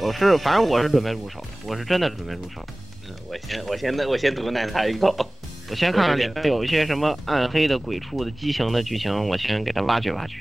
我是反正我是准备入手的，我是真的准备入手。嗯，我先我先我先毒奶他一口。我先看看里面有一些什么暗黑的、鬼畜的、激情的剧情，我先给他挖掘挖掘。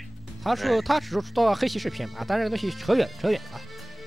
他说他只说到了黑骑士篇嘛，但这个东西扯远扯远了。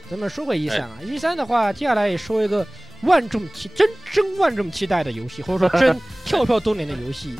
咱们说回一三啊，一三的话，接下来也说一个万众期真真万众期待的游戏，或者说真 跳票多年的游戏，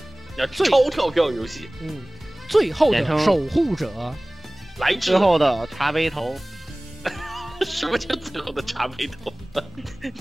超跳票游戏。嗯。最后的守护者，来之后的茶杯头，什么叫最后的茶杯头？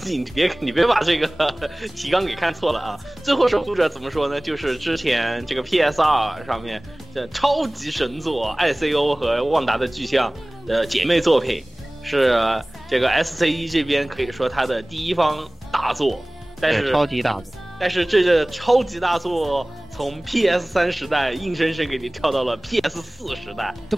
你别你别把这个 提纲给看错了啊！最后守护者怎么说呢？就是之前这个 PSR 上面的超级神作 ICO 和旺达的巨像的姐妹作品，是这个 SCE 这边可以说它的第一方大作，但是超级大作，但是这个超级大作。从 PS 三时代硬生生给你跳到了 PS 四时代，都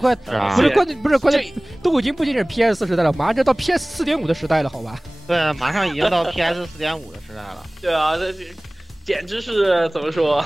快不是关键，不是关键，都已经不仅仅是 PS 四时代了，马上就到 PS 四点五的时代了，好吧？对啊，马上已经到 PS 四点五的时代了。对啊，这简直是怎么说？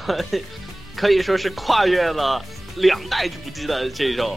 可以说是跨越了两代主机的这种，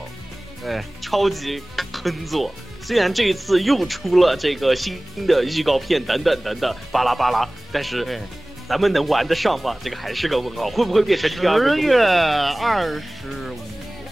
对，超级坑作。虽然这一次又出了这个新的预告片等等等等，巴拉巴拉，但是。咱们能玩得上吗？这个还是个问号，会不会变成第二个十月二十五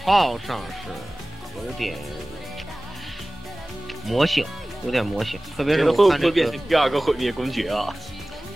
号上市？有点魔性，有点魔性，特别是会不会变成第二个毁灭公爵啊？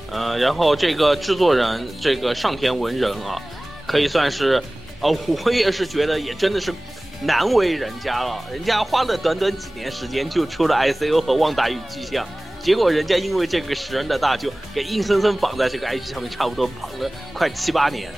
呃，然后这个制作人这个上田文人啊，可以算是，呃，我也是觉得也真的是难为人家了，人家花了短短几年时间就出了 ICO 和旺达与巨像。结果人家因为这个十人的大就给硬生生绑在这个 IP 上面，差不多绑了快七八年，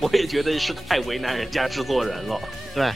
我也觉得是太为难人家制作人了。对，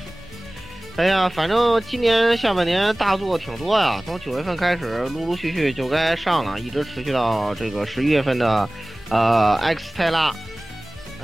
哎呀，反正今年下半年大作挺多呀，从九月份开始，陆陆续续就该上了，一直持续到这个十一月份的，呃，X 泰拉。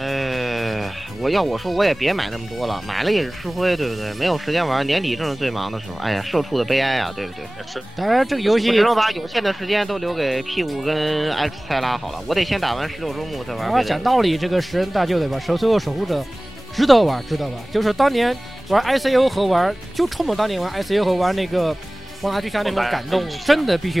哎，我要我说我也别买那么多了，买了也是吃灰，对不对？没有时间玩，年底正是最忙的时候。哎呀，社畜的悲哀啊，对不对？是。当然，这个游戏只能把有限的时间都留给屁股跟 X 泰拉好了。我得先打完十六周目再玩。讲道理，这个食人大舅对吧？守最后守护者，值得玩，知道吧？就是当年玩 ICU 和玩，就冲着当年玩 ICU 和玩那个光达巨像那种感动，真的必须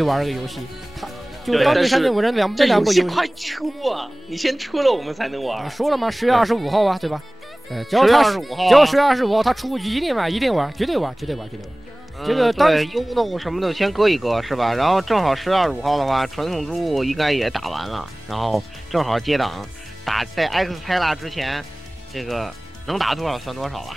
玩这个游戏。他。就当年山顶五人两这两部游戏快出啊！你先出了我们才能玩。说了吗？十月二十五号啊，对吧？呃，只要他十五号，只要十月二十五号他出，一定玩，一定玩，绝对玩，绝对玩，绝对玩。这个对幽弄什么的先搁一搁是吧？然后正好十月二十五号的话，传送之物应该也打完了，然后正好接档打在 X 泰拉之前，这个能打多少算多少吧。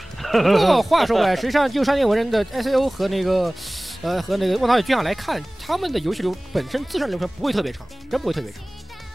不过话说回来，实际上就山顶五人的 S O 和那个。呃，和那个万达与巨像来看，他们的游戏流本身自身流程不会特别长，真不会特别长。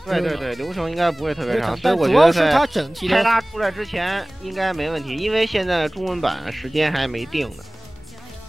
对对对，流程应该不会特别长，所以主要是它整体开拉出来之前应该没问题，因为现在中文版时间还没定呢。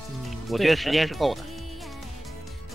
嗯，我觉得时间是够的。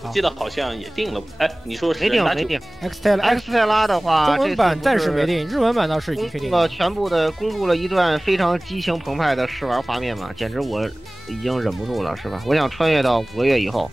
我记得好像也定了，哎，你说没定没定？X 泰拉，X 泰拉的话，中文版暂时没定，日文版倒是已经确定了。全部的公布了一段非常激情澎湃的试玩画面嘛，简直我已经忍不住了，是吧？我想穿越到五个月以后，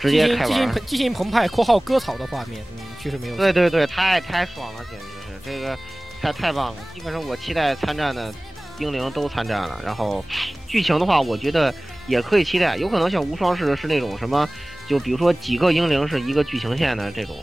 直接开玩。激情澎湃（括号割草的画面），嗯，确实没有。对对对，太太爽了，简直是这个太太棒了。基本上我期待参战的英灵都参战了，然后剧情的话，我觉得也可以期待，有可能像无双似的，是那种什么。就比如说几个英灵是一个剧情线的这种，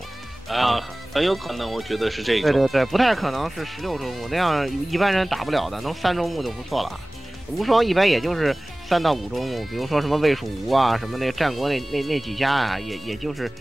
啊，很有可能，我觉得是这个。对对对，不太可能是十六周目那样，一般人打不了的，能三周目就不错了。无双一般也就是三到五周目，比如说什么魏蜀吴啊，什么那战国那那那几家啊，也也就是，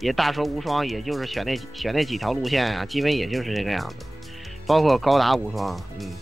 也大蛇无双，也就是选那选那几条路线啊，基本也就是这个样子。包括高达无双，嗯，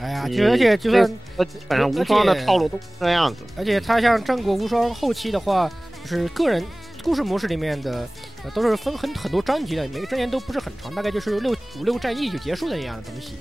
哎呀，就而且就算基本上无双的套路都这样子。而且它像战国无双后期的话。就是个人故事模式里面的，呃，都是分很很多章节的，每个章节都不是很长，大概就是六五六战役就结束的那样的东西。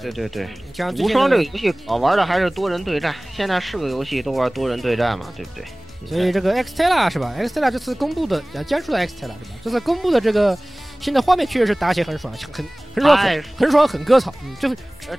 对对对，像无双这个游戏，好玩的还是多人对战。现在是个游戏都玩多人对战嘛，对不对？所以这个 X Tela 是吧？X Tela 这次公布的，呃，江苏的 X Tela 是吧？这次公布的这个新的画面确实是打起很爽，很很爽，很爽，很割草。嗯，就是，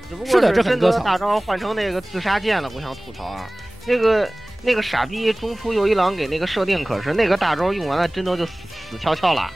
只不过是的，这很割草。大招换成那个自杀剑了，我想吐槽啊，那个。那个傻逼中出右一郎给那个设定可是那个大招用完了，真的就死死翘翘了。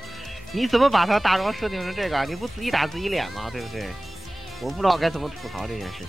你怎么把他大招设定成这个？你不自己打自己脸吗？对不对？我不知道该怎么吐槽这件事情。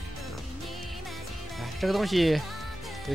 哎，这个东西，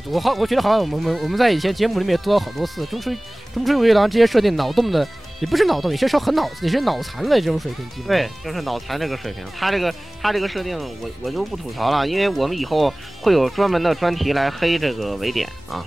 我好，我觉得好像我们我们在以前节目里面读了好多次，中出中出右一郎这些设定脑洞的。也不是脑洞，有些时候很脑子，你是脑残了这种水平，基本对，就是脑残这个水平。他这个他这个设定，我我就不吐槽了，因为我们以后会有专门的专题来黑这个维点啊，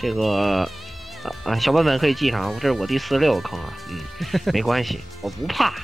这个啊小本本可以记上，这是我第四十六个坑啊，嗯，没关系，我不怕，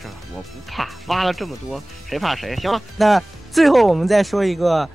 是吧？我不怕，挖了这么多，谁怕谁？行了，那最后我们再说一个。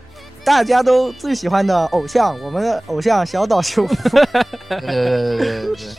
大家都最喜欢的偶像，我们的偶像小岛秀夫，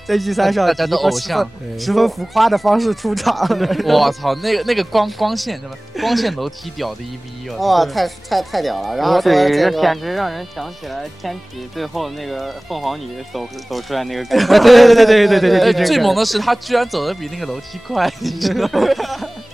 在 G 三上，大家的偶像，十分浮夸的方式出场。我操，那个那个光光线，什么光线楼梯屌的一逼，哇，太太太屌了！然后对，这简直让人想起来天体最后那个凤凰女走走出来那个感觉。对对对对对对对，最猛的是他居然走的比那个楼梯快，你知道吗？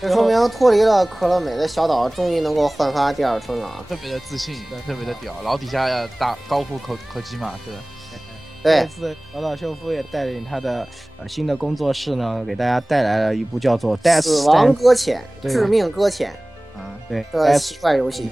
这说明脱离了可乐美的小岛终于能够焕发第二春了啊！特别的自信，特别的屌，然后底下要大高呼口口机嘛，是对。这次小岛秀夫也带领他的呃新的工作室呢，给大家带来了一部叫做《死亡搁浅》《致命搁浅》啊，对的奇怪游戏，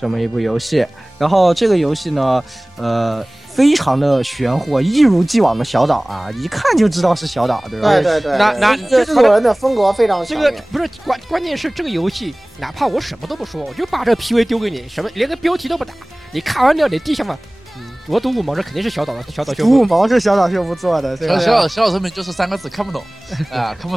这么一部游戏。然后这个游戏呢，呃。非常的玄乎，一如既往的小岛啊，一看就知道是小岛，对吧？对对对，那那制作人的风格非常这个不是关关键是这个游戏，哪怕我什么都不说，我就把这个 PV 丢给你，什么连个标题都不打，你看完了你地下嘛。嗯，我赌五毛，这肯定是小岛的小岛秀夫。五毛是小岛秀夫做的，小小小岛成名就是三个字，看不懂啊，看不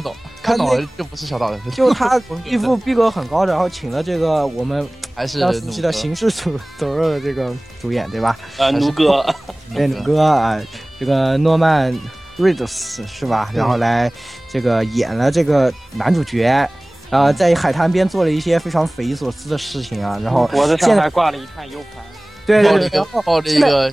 懂，看懂了就不是小岛的。就他一副逼格很高的，然后请了这个我们还是熟悉的行尸走走肉的这个主演，对吧？呃，奴哥，对奴哥啊，这个诺曼瑞德斯是吧？然后来这个演了这个男主角，啊，在海滩边做了一些非常匪夷所思的事情啊，然后脖子上还挂了一串 U 盘。对对对，抱着一个然后抱了一个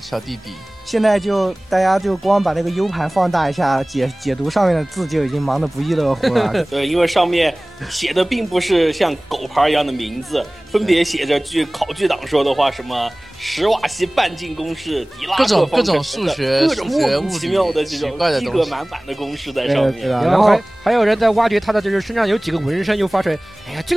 小弟弟，现在就大家就光把那个 U 盘放大一下，解解读上面的字就已经忙得不亦乐乎了。对，因为上面写的并不是像狗牌一样的名字，分别写着据考据党说的话，什么史瓦西半径公式、狄拉各种克方各种程数学 各种莫名其妙的这种奇怪的东西逼格满满的公式在上面。对对吧？然后还还有人在挖掘他的就是身上有几个纹身，又发出来，哎呀，这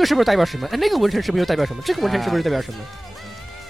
个是不是代表什么？哎，那个纹身是不是又代表什么？这个纹身是不是代表什么？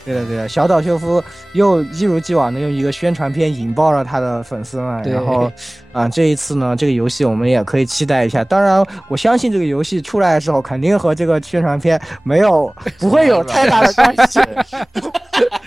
对的对的，小岛秀夫又一如既往的用一个宣传片引爆了他的粉丝们，然后啊、这一次呢，这个游戏我们也可以期待一下。当然，我相信这个游戏出来的时候，肯定和这个宣传片没有 不会有太大的关系。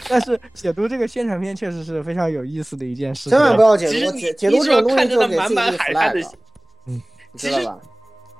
但是解读这个宣传片确实是非常有意思的一件事。千万不要解读，其实你解解读这种东西就给自己立你只要看着那满满海滩的嗯你知道吧？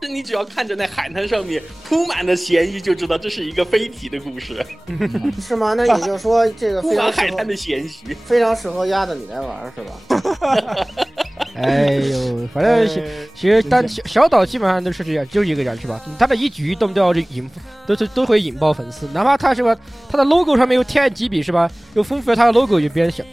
是你只要看着那海滩上面铺满的咸鱼，就知道这是一个飞体的故事，是吗？那也就是说，这个铺非常海滩的咸鱼。非常适合鸭子你来玩，是吧？哎呦，反正其其实但小小岛基本上都是这样，就一个人是吧？他的一举一动都要这引，都是都会引爆粉丝，哪怕他是吧，他的 logo 上面又添了几笔是吧？又丰富了他的 logo，就别人想。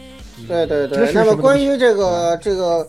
对对对。那么关于这个这个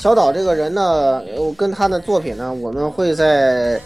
小岛这个人呢，我跟他的作品呢，我们会在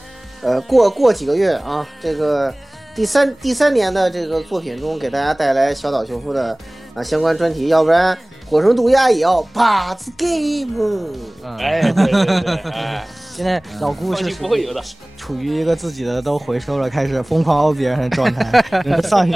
呃过过几个月啊，这个第三第三年的这个作品中给大家带来小岛秀夫的啊相关专题，要不然火神毒鸦也要把子 game。嗯，哎，对对对，哎，现在老顾是不会有的。处于一个自己的都回收了，开始疯狂凹别人的状态。上一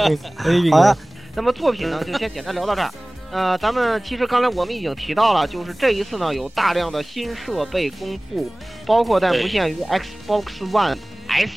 好了，那么作品呢，就先简单聊到这儿。呃，咱们其实刚才我们已经提到了，就是这一次呢有大量的新设备公布，包括但不限于 Xbox One S，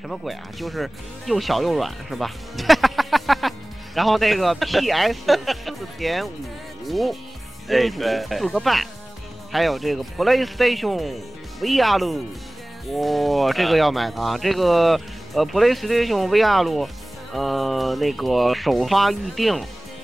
什么鬼啊？就是又小又软是吧？然后那个 PS 四点五，对公主对四个半，还有这个 PlayStation VR 路，哇、这个要买的啊！这个呃 PlayStation VR 路，呃那个首发预定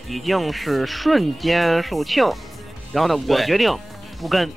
已经是瞬间售罄，然后呢，我决定不跟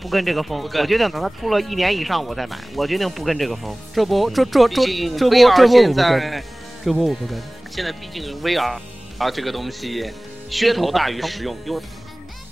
不跟这个风我决定等它出了一年以上我再买，我决定不跟这个风。这波这这这这波这波我不跟，这波我不跟。现在毕竟 VR 啊这个东西噱头大于实用，因为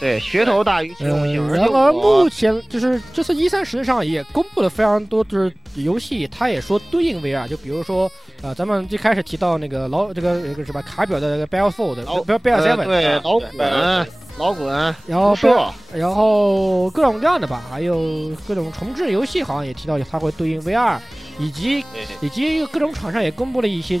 对，噱头大于实用性，然而目前就是这次一三实际上也公布了非常多就是游戏，它也说对应 VR，就比如说呃，咱们最开始提到那个老这个那个什么卡表的那个 Battlefield，老不是 Battle 呃 Seven，对啊老滚老滚然后辐射，然后各种各样的吧，还有各种重置游戏，好像也提到它会对应 VR，以及以及各种厂商也公布了一些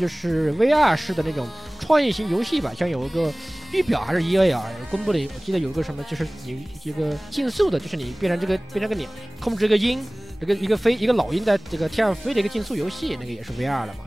就是 VR 式的那种创意型游戏吧，像有一个预表还是 EA 啊，公布了，我记得有一个什么，就是你一个竞速的，就是你变成这个变成个鸟，控制一个鹰，这个一个飞一个老鹰在这个天上飞的一个竞速游戏，那个也是 VR 的嘛，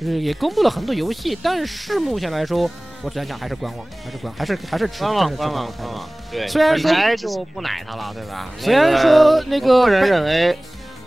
就是也公布了很多游戏，但是目前来说，我只能讲还是观望，还是观还是还是持观望观望观望。对，虽然说就不奶他了，对吧？虽然说那个我个人认为，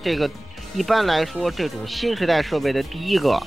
这个一般来说，这种新时代设备的第一个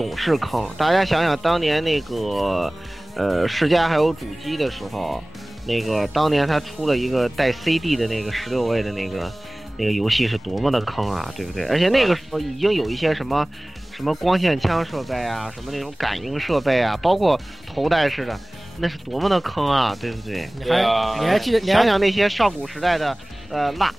总是坑。大家想想，当年那个呃世嘉还有主机的时候，那个当年它出了一个带 CD 的那个十六位的那个那个游戏是多么的坑啊，对不对？而且那个时候已经有一些什么什么光线枪设备啊，什么那种感应设备啊，包括头戴式的，那是多么的坑啊，对不对？你还啊你还记得你还想想那些上古时代的呃辣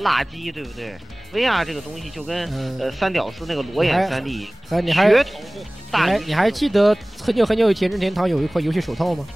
辣鸡，对不对？VR 这个东西就跟嗯呃三屌丝那个裸眼三 D 还你还噱头你还你还记得很久很久以前任天堂有一款游戏手套吗？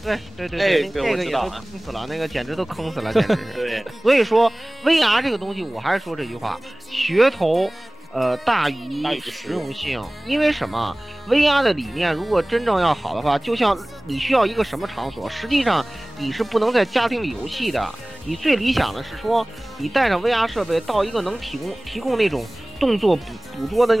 对对对哎对对，那那个也都坑死了，那个简直都坑死了，简直是。对所以说 VR 这个东西，我还是说这句话，噱头。呃，大于实用性，因为什么？VR 的理念如果真正要好的话，就像你需要一个什么场所，实际上你是不能在家庭里游戏的。你最理想的是说，你带上 VR 设备到一个能提供提供那种动作捕捕捉的那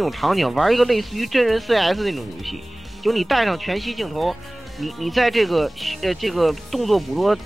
种场景，玩一个类似于真人 CS 那种游戏。就你带上全息镜头，你你在这个呃这个动作捕捉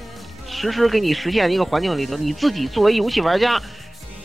实时给你实现的一个环境里头，你自己作为游戏玩家，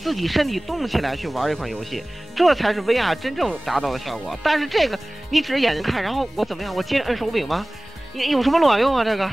自己身体动起来去玩这款游戏，这才是 VR 真正达到的效果。但是这个你只是眼睛看，然后我怎么样？我接着摁手柄吗？你有什么卵用啊？这个，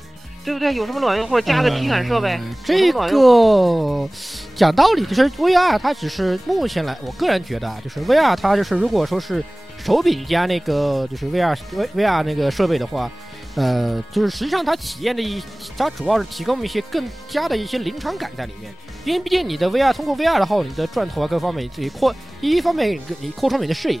对不对？有什么卵用？或者加个体感设备？呃这个讲道理，就是 VR 它只是目前来，我个人觉得啊，就是 VR 它就是如果说是手柄加那个就是 VR V VR 那个设备的话，呃，就是实际上它体验的一，它主要是提供一些更加的一些临场感在里面。因为毕竟你的 VR 通过 VR 的话，你的转头啊各方面，你自己扩第一方面你扩充你的视野。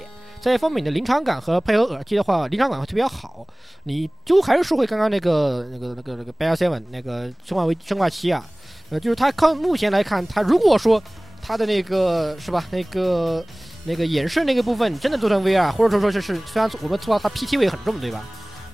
再一方面，你的临场感和配合耳机的话，临场感会特别好。你就还是说回刚刚那个、那个、那个、那个《Bear Seven》那个《生化危生化七》啊，呃，就是它看目前来看，它如果说它的那个是吧，那个那个演示那个部分，真的做成 VR，或者说说就是虽然我们知道它 PT 位很重，对吧？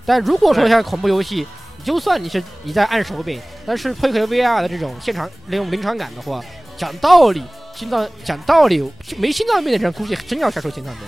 但如果说像恐怖游戏，就算你是你在按手柄，但是配合 VR 的这种现场那种临场感的话，讲道理，心脏讲道理，没心脏病的人估计真要下手心脏病。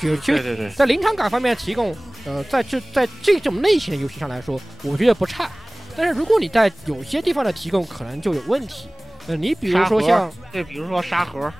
就对对对，在临场感方面提供，呃，在这在这种类型的游戏上来说，我觉得不差。但是如果你在有些地方的提供，可能就有问题。呃，你比如说像，对，比如说沙盒，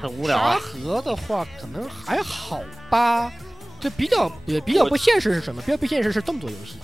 很无聊、啊。沙盒的话，可能还好吧。就比较也比较不现实是什么？比较不现实是动作游戏。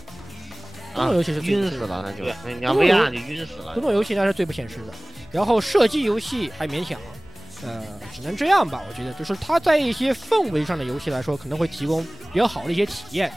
动作游戏是晕死了，那就你要 VR 就晕死了。动作游戏那是最不现实的。然后射击游戏还勉强。呃，只能这样吧，我觉得，就是它在一些氛围上的游戏来说，可能会提供比较好的一些体验，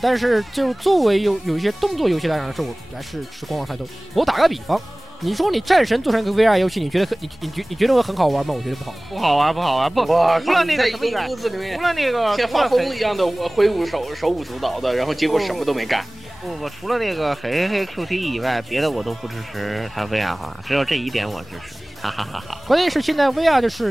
但是就作为有有一些动作游戏来说，我还是是观望态度。我打个比方，你说你战神做成一个 VR 游戏，你觉得可你你觉你觉得会很好玩吗？我觉得不好玩，不好玩，不好玩，不。除了那个什么屋子里面，除了那个像发疯一样的我挥舞手手舞足蹈的，然后结果什么都没干。不不，除了那个嘿嘿嘿 QTE 以外，别的我都不支持它 VR 化，只有这一点我支持。哈哈哈哈！关键是现在 VR 就是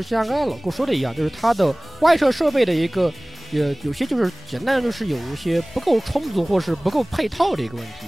像刚才老顾说的一样，就是它的外设设备的一个，呃，有些就是简单的就是有一些不够充足或是不够配套的一个问题。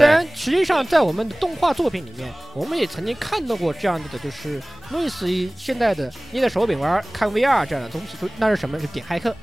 当然，实际上在我们的动画作品里面，我们也曾经看到过这样的，就是类似于现在的捏着手柄玩看 VR 这样的东西，就那是什么？是点骇客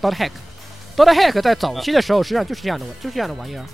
，Dot Hack，Dot Hack 在早期的时候实际上就是这样的，就是这样的玩意儿。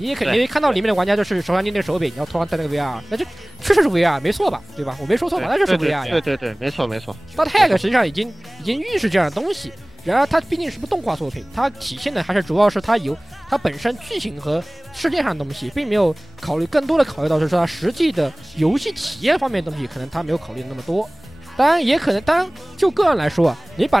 你也肯定看到里面的玩家就是手上捏那个手柄，然后头上戴那个 VR，那就确实是 VR，没错吧？对吧？我没说错吧？那就是 VR 呀。对对对，没错没错。它 tag 实际上已经已经预示这样的东西，然而它毕竟是部动画作品，它体现的还是主要是它有它本身剧情和世界上的东西，并没有考虑更多的考虑到就是说它实际的游戏体验方面的东西，可能它没有考虑的那么多。当然也可能，当然就个人来说啊，你把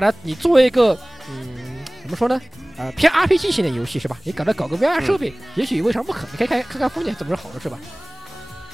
它你作为一个嗯。怎么说呢？呃，偏 RPG 型的游戏是吧？你搞它搞个 VR 设备，也许未尝不可。你可以看看看风景，怎么是好的是吧？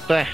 对，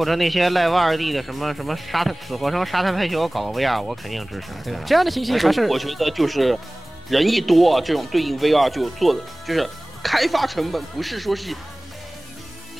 或者那些 Live 二 D 的什么什么沙滩死活生沙滩排球搞个 VR，我肯定支持。对，这样的信息还是我觉得就是人一多，这种对应 VR 就做的就是开发成本不是说是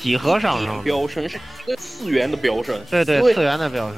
几何上升飙升，是一个次元的飙升。对对，次元的飙升。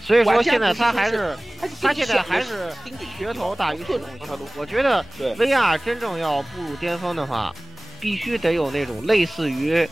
所以说现在他还是，他现在还是噱头大于实用。我觉得 VR 真正要步入巅峰的话，必须得有那种类似于，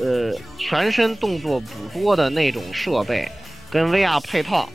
呃，全身动作捕捉的那种设备，跟 VR 配套，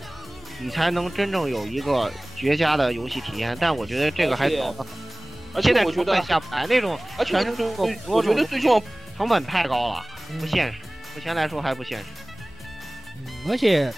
你才能真正有一个绝佳的游戏体验。但我觉得这个还早。现在我觉得下不来那种全身动作，我觉得最重要成本太高了，不现实。目前来说还不现实。嗯，而且。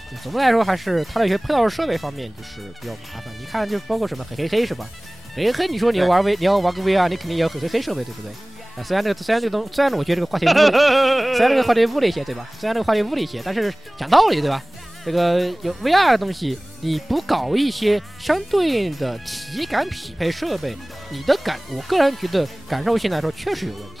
总的来说，还是它的一些配套设备方面就是比较麻烦。你看，就包括什么黑黑黑是吧？黑黑，你说你要玩 V，你要玩个 VR，你肯定也要黑黑黑设备，对不对？啊，虽然这个虽然这个东，虽然我觉得这个话题，虽然这个话题污了一些，对吧？虽然这个话题污了一些，但是讲道理，对吧？这个有 VR 的东西，你不搞一些相对应的体感匹配设备，你的感，我个人觉得感受性来说确实有问题，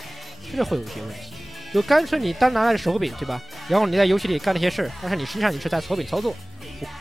确实会有一些问题。就干脆你单拿着手柄，对吧？然后你在游戏里干那些事儿，但是你实际上你是在手柄操作，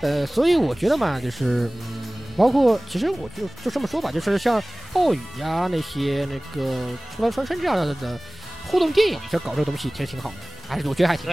呃，所以我觉得嘛，就是嗯，包括其实我就就这么说吧，就是像暴雨呀那些那个出来传声这样的的互动电影，就搞这个东西其实挺好的，还是我觉得还挺。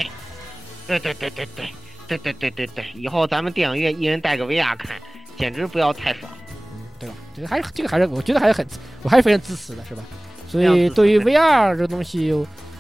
对对对对对对对对对对，以后咱们电影院一人带个 VR 看，简直不要太爽，嗯，对吧？这个还是这个还是我觉得还是很，我还是非常支持的，是吧？所以对于 VR 这东西。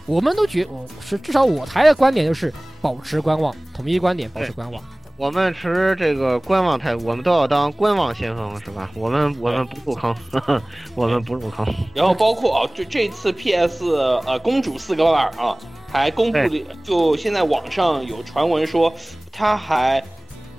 我们都觉，我是至少我台的观点就是保持观望，统一观点保持观望。我们持这个观望态度，我们都要当观望先锋，是吧？我们我们不入坑，我们不入坑。然后包括啊，就这次 PS 呃公主四个版啊，还公布了，就现在网上有传闻说，他还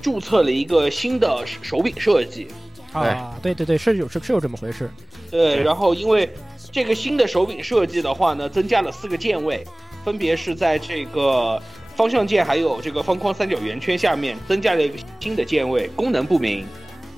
注册了一个新的手柄设计，啊，对对对，是有是是有这么回事。对然后因为这个新的手柄设计的话呢，增加了四个键位，分别是在这个方向键还有这个方框三角圆圈下面增加了一个新的键位，功能不明。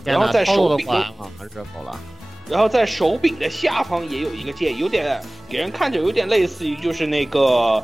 然后在手柄的不安了，热狗了。然后在手柄的下方也有一个键，有点给人看着有点类似于就是那个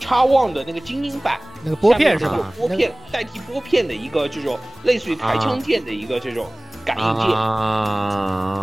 叉 One 的那个精英版，那个拨片是吧？拨片代替拨片的一个这种类似于台枪键的一个这种感应键。啊，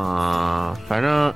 反正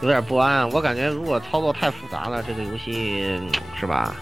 有点不安。我感觉如果操作太复杂了，这个游戏嗯是吧？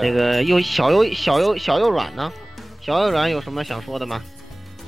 对那个又小又小又小又软呢？小又软有什么想说的吗？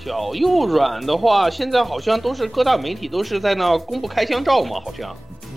小右软的话，现在好像都是各大媒体都是在那公布开箱照嘛，好像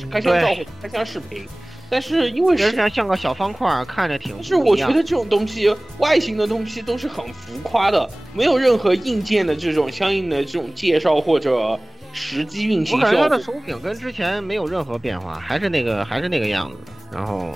开箱照或者开箱视频。但是因为其实际上像个小方块，看着挺但是我觉得这种东西外形的东西都是很浮夸的，没有任何硬件的这种相应的这种介绍或者实际运行我行感觉它的。手柄跟之前没有任何变化，还是那个还是那个样子。然后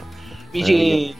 毕竟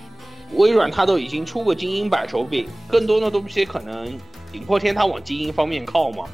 微软它都已经出过精英版手柄，更多的东西可能顶破天它往精英方面靠嘛，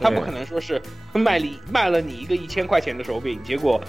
它不可能说是卖你卖了你一个一千块钱的手柄，结果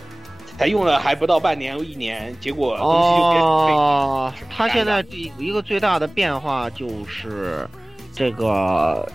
才用了还不到半年一年，结果东西就变成废哦是，它现在有一个最大的变化就是这个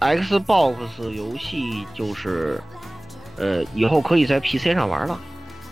Xbox 游戏就是呃以后可以在 PC 上玩了。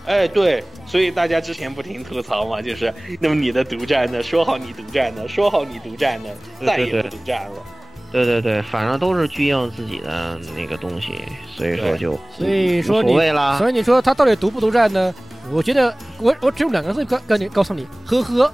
哎，对，所以大家之前不停吐槽嘛，就是那么你的独占呢？说好你独占呢？说好你独占呢？再也不独占了。对对对，反正都是巨硬自己的那个东西，所以说就所以说无你所谓啦。所以你说他到底独不独占呢？我觉得我我只有两个字告告你告诉你，呵呵，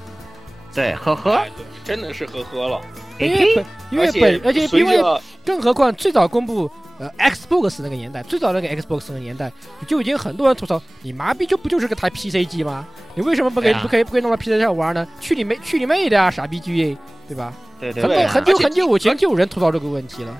对，呵呵，哎，真的是呵呵了。因为本因为而且本而且因为更何况最早公布呃 Xbox 那个年代，最早那个 Xbox 那个年代就已经很多人吐槽，你麻痹就不就是个台 PC 机吗？你为什么不给、不可以不可以弄到 PC 上玩呢？去你妹去你妹的啊，傻逼 GA，对吧？对对很对啊，多很久很久以前就有人吐槽这个问题了。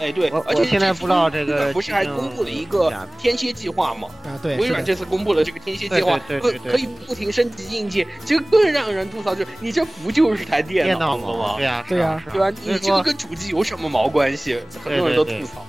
哎，对，而且现在不知道这个不是还公布了一个天蝎计划吗？啊，对，微软这次公布了这个天蝎计划，可可以不停升级硬件，其实更让人吐槽，就是你这不就是台电电脑吗，？对呀，对呀是啊对吧？你这个跟主机有什么毛关系？很多人都吐槽。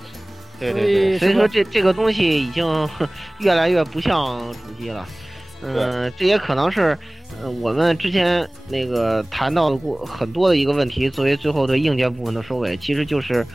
对对对，所以说这这个东西已经 越来越不像主机了。嗯、这也可能是，呃，我们之前那个谈到的过很多的一个问题，作为最后对硬件部分的收尾，其实就是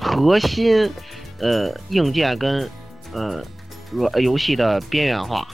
核心，呃，硬件跟呃软游戏的边缘化。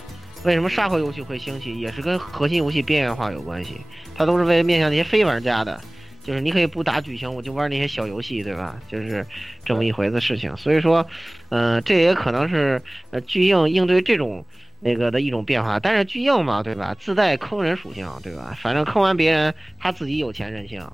为什么沙盒游戏会兴起，也是跟核心游戏边缘化有关系。它都是为了面向那些非玩家的，就是你可以不打剧情，我就玩那些小游戏，对吧？就是这么一回子事情。所以说，呃，这也可能是呃巨硬应对这种那个的一种变化。但是巨硬嘛，对吧？自带坑人属性，对吧？反正坑完别人，他自己有钱任性。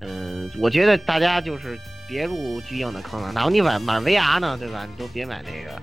嗯，我觉得大家就是别入巨硬的坑了。哪怕你买买 VR 呢，对吧？你都别买那个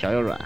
小右软，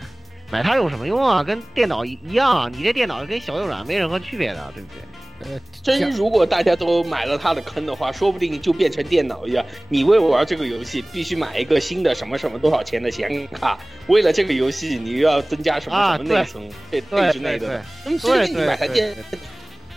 买它有什么用啊？跟电脑一一样啊，你这电脑跟小右软没任何区别的，对不对？呃，真如果大家都买了它的坑的话，说不定就变成电脑一样，你为了玩这个游戏必须买一个新的什么什么多少钱的显卡，为了这个游戏你又要增加什么啊什么内存配配对置内的对对，那么这对跟你买台对电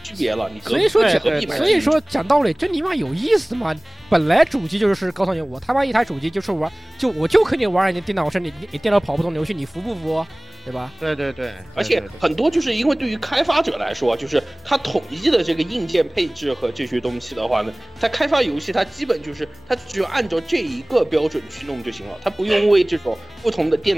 区别了，你隔所以说讲所以说讲道理，这你妈有意思吗！本来主机就是告诉你，我他妈一台主机就是玩，就我就肯定玩你电脑上，你你你电脑跑不动游戏，你服不服？对吧？对对对，而且很多就是因为对于开发者来说，就是他统一的这个硬件配置和这些东西的话呢，他开发游戏他基本就是他只有按照这一个标准去弄就行了，他不用为这种不同的电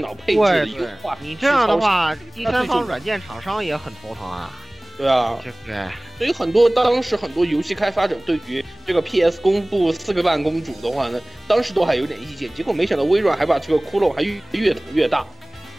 脑配置的优化。你这样的话，第三方软件厂商也很头疼啊，对啊，对不对？所以很多当时很多游戏开发者对于这个 PS 公布四个半公主的话呢，当时都还有点意见，结果没想到微软还把这个窟窿还越越捅越大，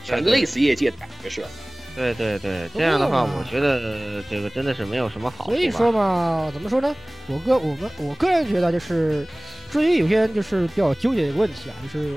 全累死业界的感觉是。对对对，这样的话，我觉得这个真的是没有什么好处。所以说嘛，怎么说呢？我个我们我个人觉得就是，至于有些人就是比较纠结的一个问题啊，就是，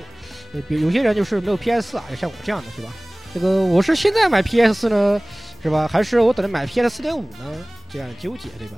呃，比如有些人就是没有 PS 啊，就像我这样的是吧？这个我是现在买 PS 呢，是吧？还是我等着买 PS 四点五呢？这样纠结，对吧？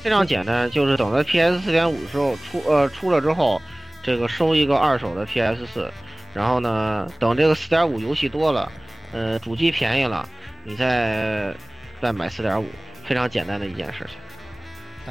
非常简单，就是等着 PS 四点五的时候出呃出了之后，这个收一个二手的 PS 四，然后呢，等这个四点五游戏多了，呃，主机便宜了，你再再买四点五，非常简单的一件事情。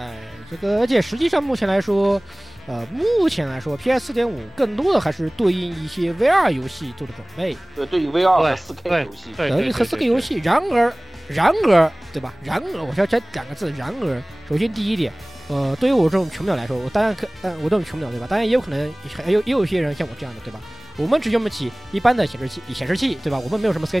哎，这个而且实际上目前来说，呃，目前来说，PS 四点五更多的还是对应一些 VR 游戏做的准备，对，对于 VR 和对四 K 游戏，对对呃和四 K 游戏。然而，然而，对吧？然而，我要加两个字，然而，首先第一点，呃，对于我这种穷鸟来说，我当然可，但我这种穷鸟对吧？当然也有可能还有也有些人像我这样的对吧？我们只用不起一般的显示器，显示器对吧？我们没有什么四 K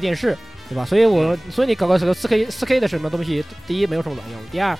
电视对吧？所以我所以你搞个什么四 K 四 K 的什么东西，第一没有什么卵用，第二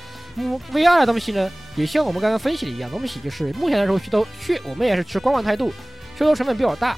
，，VR 的东西呢，也像我们刚刚分析的一样，东西就是目前来说，噱头噱我们也是持观望态度，噱头成本比较大。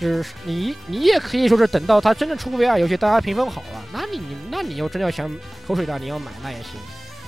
就是你，你也可以说是等到它真正出 VR 游戏，大家评分好了，那你你，那你要真要想口水战，你要买那也行。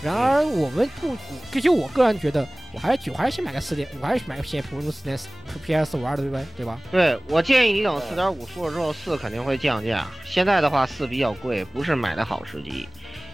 然而我们不，这就我个人觉得，我还是我还是先买个四点，我还是买个 PS 普通四点 PS 五二的，对吧对？吧？对我建议你等四点五出了之后，四肯定会降价。现在的话，四比较贵，不是买的好时机。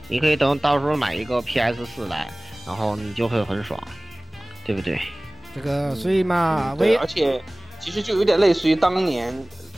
你可以等到时候买一个 PS 四来，然后你就会很爽，对不对？这个，所以嘛，对，微而且其实就有点类似于当年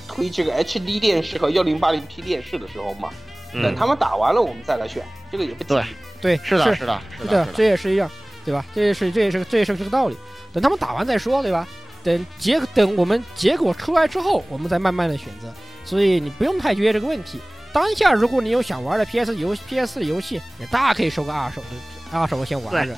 推这个 HD 电视和幺零八零 P 电视的时候嘛。等嗯，他们打完了，我们再来选，这个也不急对对是的，是是的，是的，这也是一样，对吧？这也是这也是这也是这个道理。等他们打完再说，对吧？等结等我们结果出来之后，我们再慢慢的选择。所以你不用太纠结这个问题。当下如果你有想玩的 PS 游 PS 的游戏，你大可以收个二手的，二手的先玩着。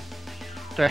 对，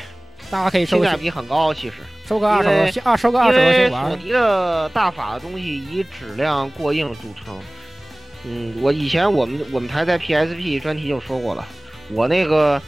大家可以性价比很高，其实。收个二手的先二收个二因手的先玩。尼的大法的东西以质量过硬著称。嗯，我以前我们我们台在 PSP 专题就说过了，我那个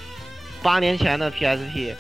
八年前的 PSP，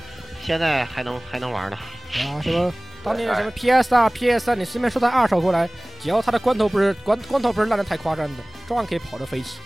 现在还能还能玩呢。啊，什么当年的什么 PS 二、PS 三，你随便收台二手过来，只要它的光头不是光光头不是烂的太夸张的，照样可以跑得飞起。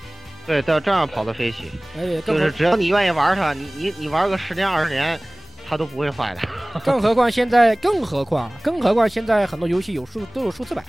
对，照照样跑得飞起，而且就是只要你愿意玩它，你你你玩个十年二十年，它都不会坏的。更何况现在，更何况更何况现在很多游戏有数都有数字版，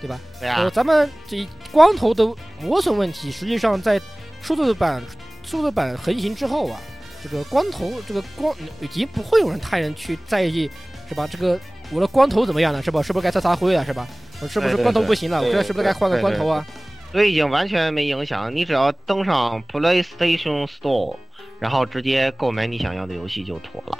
对吧？对呃，呀，咱们这光头的磨损问题，实际上在数字版数字版横行之后啊，这个光头这个光已经不会有人太人去在意，是吧？这个我的光头怎么样了，是吧？是不是该擦擦灰了，是吧？我是不是光头不行了？我对这是不是该换个光头啊？所以已经完全没影响。你只要登上 PlayStation Store，然后直接购买你想要的游戏就妥了，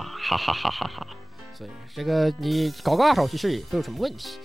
哈哈哈哈哈。所以这个你搞个二手其实也没有什么问题。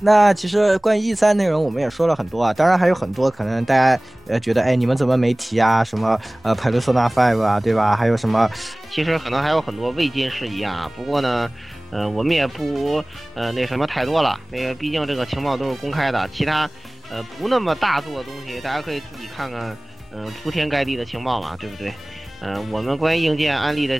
那其实关于 E 三内容我们也说了很多啊，当然还有很多可能大家呃觉得哎你们怎么没提啊？什么呃 Persona Five 啊，对吧？还有什么其实可能还有很多未尽事宜啊，不过呢，呃，我们也不呃那什么太多了。那个毕竟这个情报都是公开的，其他呃不那么大做的东西，大家可以自己看看，呃，铺天盖地的情报嘛，对不对？呃，我们关于硬件安利的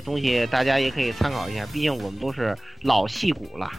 东西，大家也可以参考一下，毕竟我们都是老戏骨了，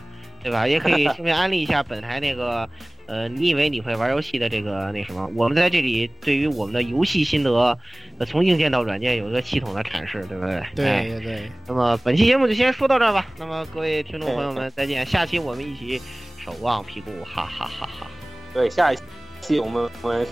对吧？也可以顺便安利一下本台那个。呃，你以为你会玩游戏的这个那什么？我们在这里对于我们的游戏心得，呃，从硬件到软件有一个系统的阐释，对不对？哎对对对，那么本期节目就先说到这儿吧。那么各位听众朋友们，再见。下期我们一起守望屁股，哈哈哈哈！对，下一期我们我们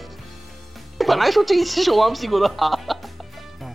本来说这一期是王屁股的啊，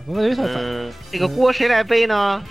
啊，不过没错，嗯，这个锅谁来背呢？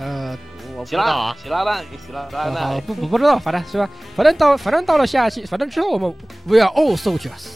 呃，我不知道啊。希拉蛋给希拉烂好，不不不知道，反正是吧？反正到反正到了下期，反正之后我们 We are all soldiers。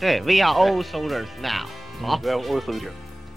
对，We are all soldiers now。好，，we are all soldiers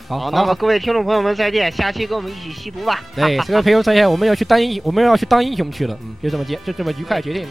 好那么各位听众朋友们再见，下期跟我们一起吸毒吧。对这个朋友再见，我们要去当英，我们要去当英雄去了，嗯，就这么结，就这么愉快决定了。